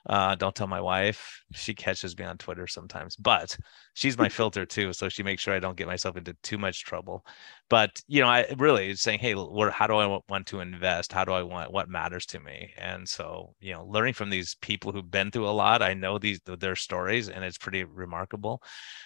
Uh, don't tell my wife. She catches me on Twitter sometimes, but she's my filter too. So she makes sure I don't get myself into too much trouble but you know i really saying hey where how do i want to invest how do i want what matters to me and so you know learning from these people who've been through a lot i know these their stories and it's pretty remarkable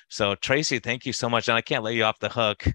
so tracey thank you so much and i can't let you off the hook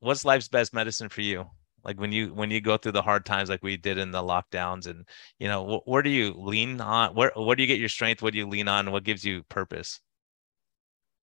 what's life's best medicine for you? Like when you when you go through the hard times like we did in the lockdowns and you know wh- where do you lean on where where do you get your strength? What do you lean on? What gives you purpose?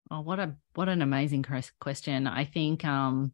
Oh what a what an amazing question. I think um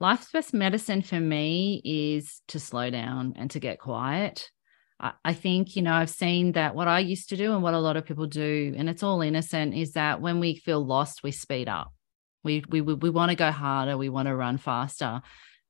life's best medicine for me is to slow down and to get quiet. I, I think, you know, I've seen that what I used to do and what a lot of people do, and it's all innocent, is that when we feel lost, we speed up. We we we, want to go harder, we want to run faster.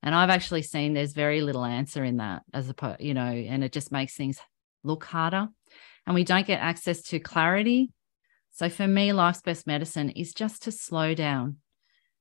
And I've actually seen there's very little answer in that as a you know, and it just makes things look harder. And we don't get access to clarity. So for me, life's best medicine is just to slow down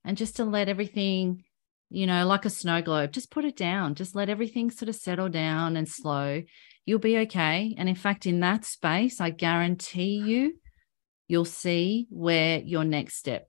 and just to let everything you know, like a snow globe, just put it down, just let everything sort of settle down and slow. You'll be okay. And in fact, in that space, I guarantee you, you'll see where your next step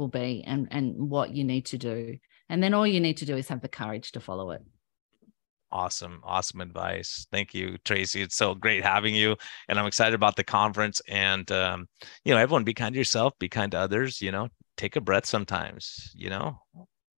will be and, and what you need to do. And then all you need to do is have the courage to follow it. Awesome. Awesome advice. Thank you, Tracey. It's so great having you. And I'm excited about the conference. And, um, you know, everyone be kind to yourself, be kind to others, you know, take a breath sometimes, you know,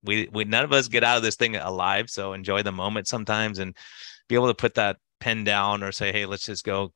we we none of us get out of this thing alive so enjoy the moment sometimes and be able to put that pen down or say hey let's just go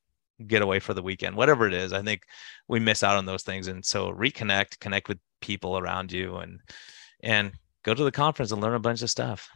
get away for the weekend whatever it is i think we miss out on those things and so reconnect connect with people around you and and go to the conference and learn a bunch of stuff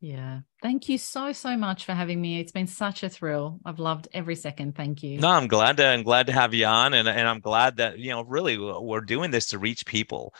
yeah. Thank you so, so much for having me. It's been such a thrill. I've loved every second. Thank you. No, I'm glad to, I'm glad to have you on. And, and I'm glad that, you know, really we're doing this to reach people.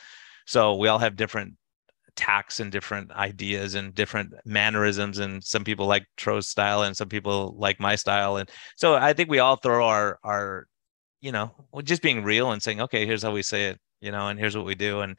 So we all have different tacks and different ideas and different mannerisms and some people like Tro's style and some people like my style and so I think we all throw our our you know just being real and saying okay here's how we say it you know and here's what we do and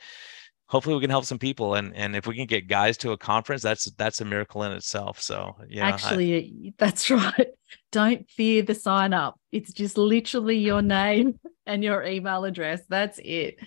hopefully we can help some people and and if we can get guys to a conference that's that's a miracle in itself so yeah actually I, that's right don't fear the sign up it's just literally your name and your email address that's it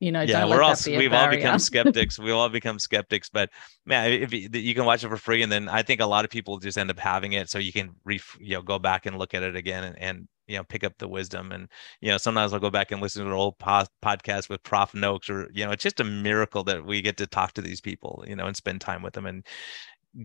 you know yeah we're all we've all become skeptics we all become skeptics but man if you, you, can watch it for free and then i think a lot of people just end up having it so you can re, you know go back and look at it again and, and you know pick up the wisdom and you know sometimes i'll go back and listen to an old po- podcast with prof. Noakes or you know it's just a miracle that we get to talk to these people you know and spend time with them and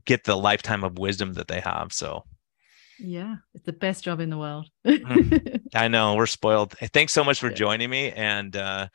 get the lifetime of wisdom that they have so. Yeah it's the best job in the world. Mm. i know we're spoiled. Thanks so much for yeah. joining me and uh,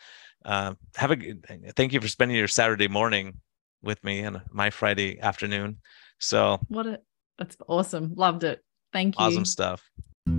uh, have a good thank you for spending your saturday morning with me and my friday afternoon. So what a that's awesome. Loved it. Thank you. awesome stuff.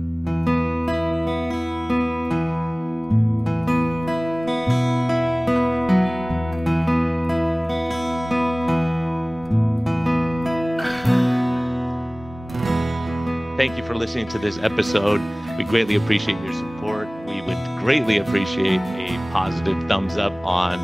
Thank you for listening to this episode. We greatly appreciate your support. We would greatly appreciate a positive thumbs up on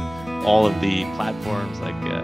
all of the platforms like uh,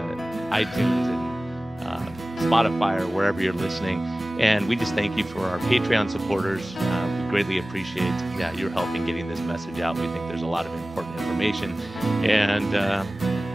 iTunes and uh, Spotify or wherever you're listening. And we just thank you for our Patreon supporters. Uh, we greatly appreciate that you're helping getting this message out. We think there's a lot of important information, and uh,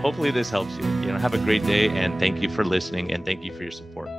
hopefully this helps you. You know, have a great day, and thank you for listening, and thank you for your support.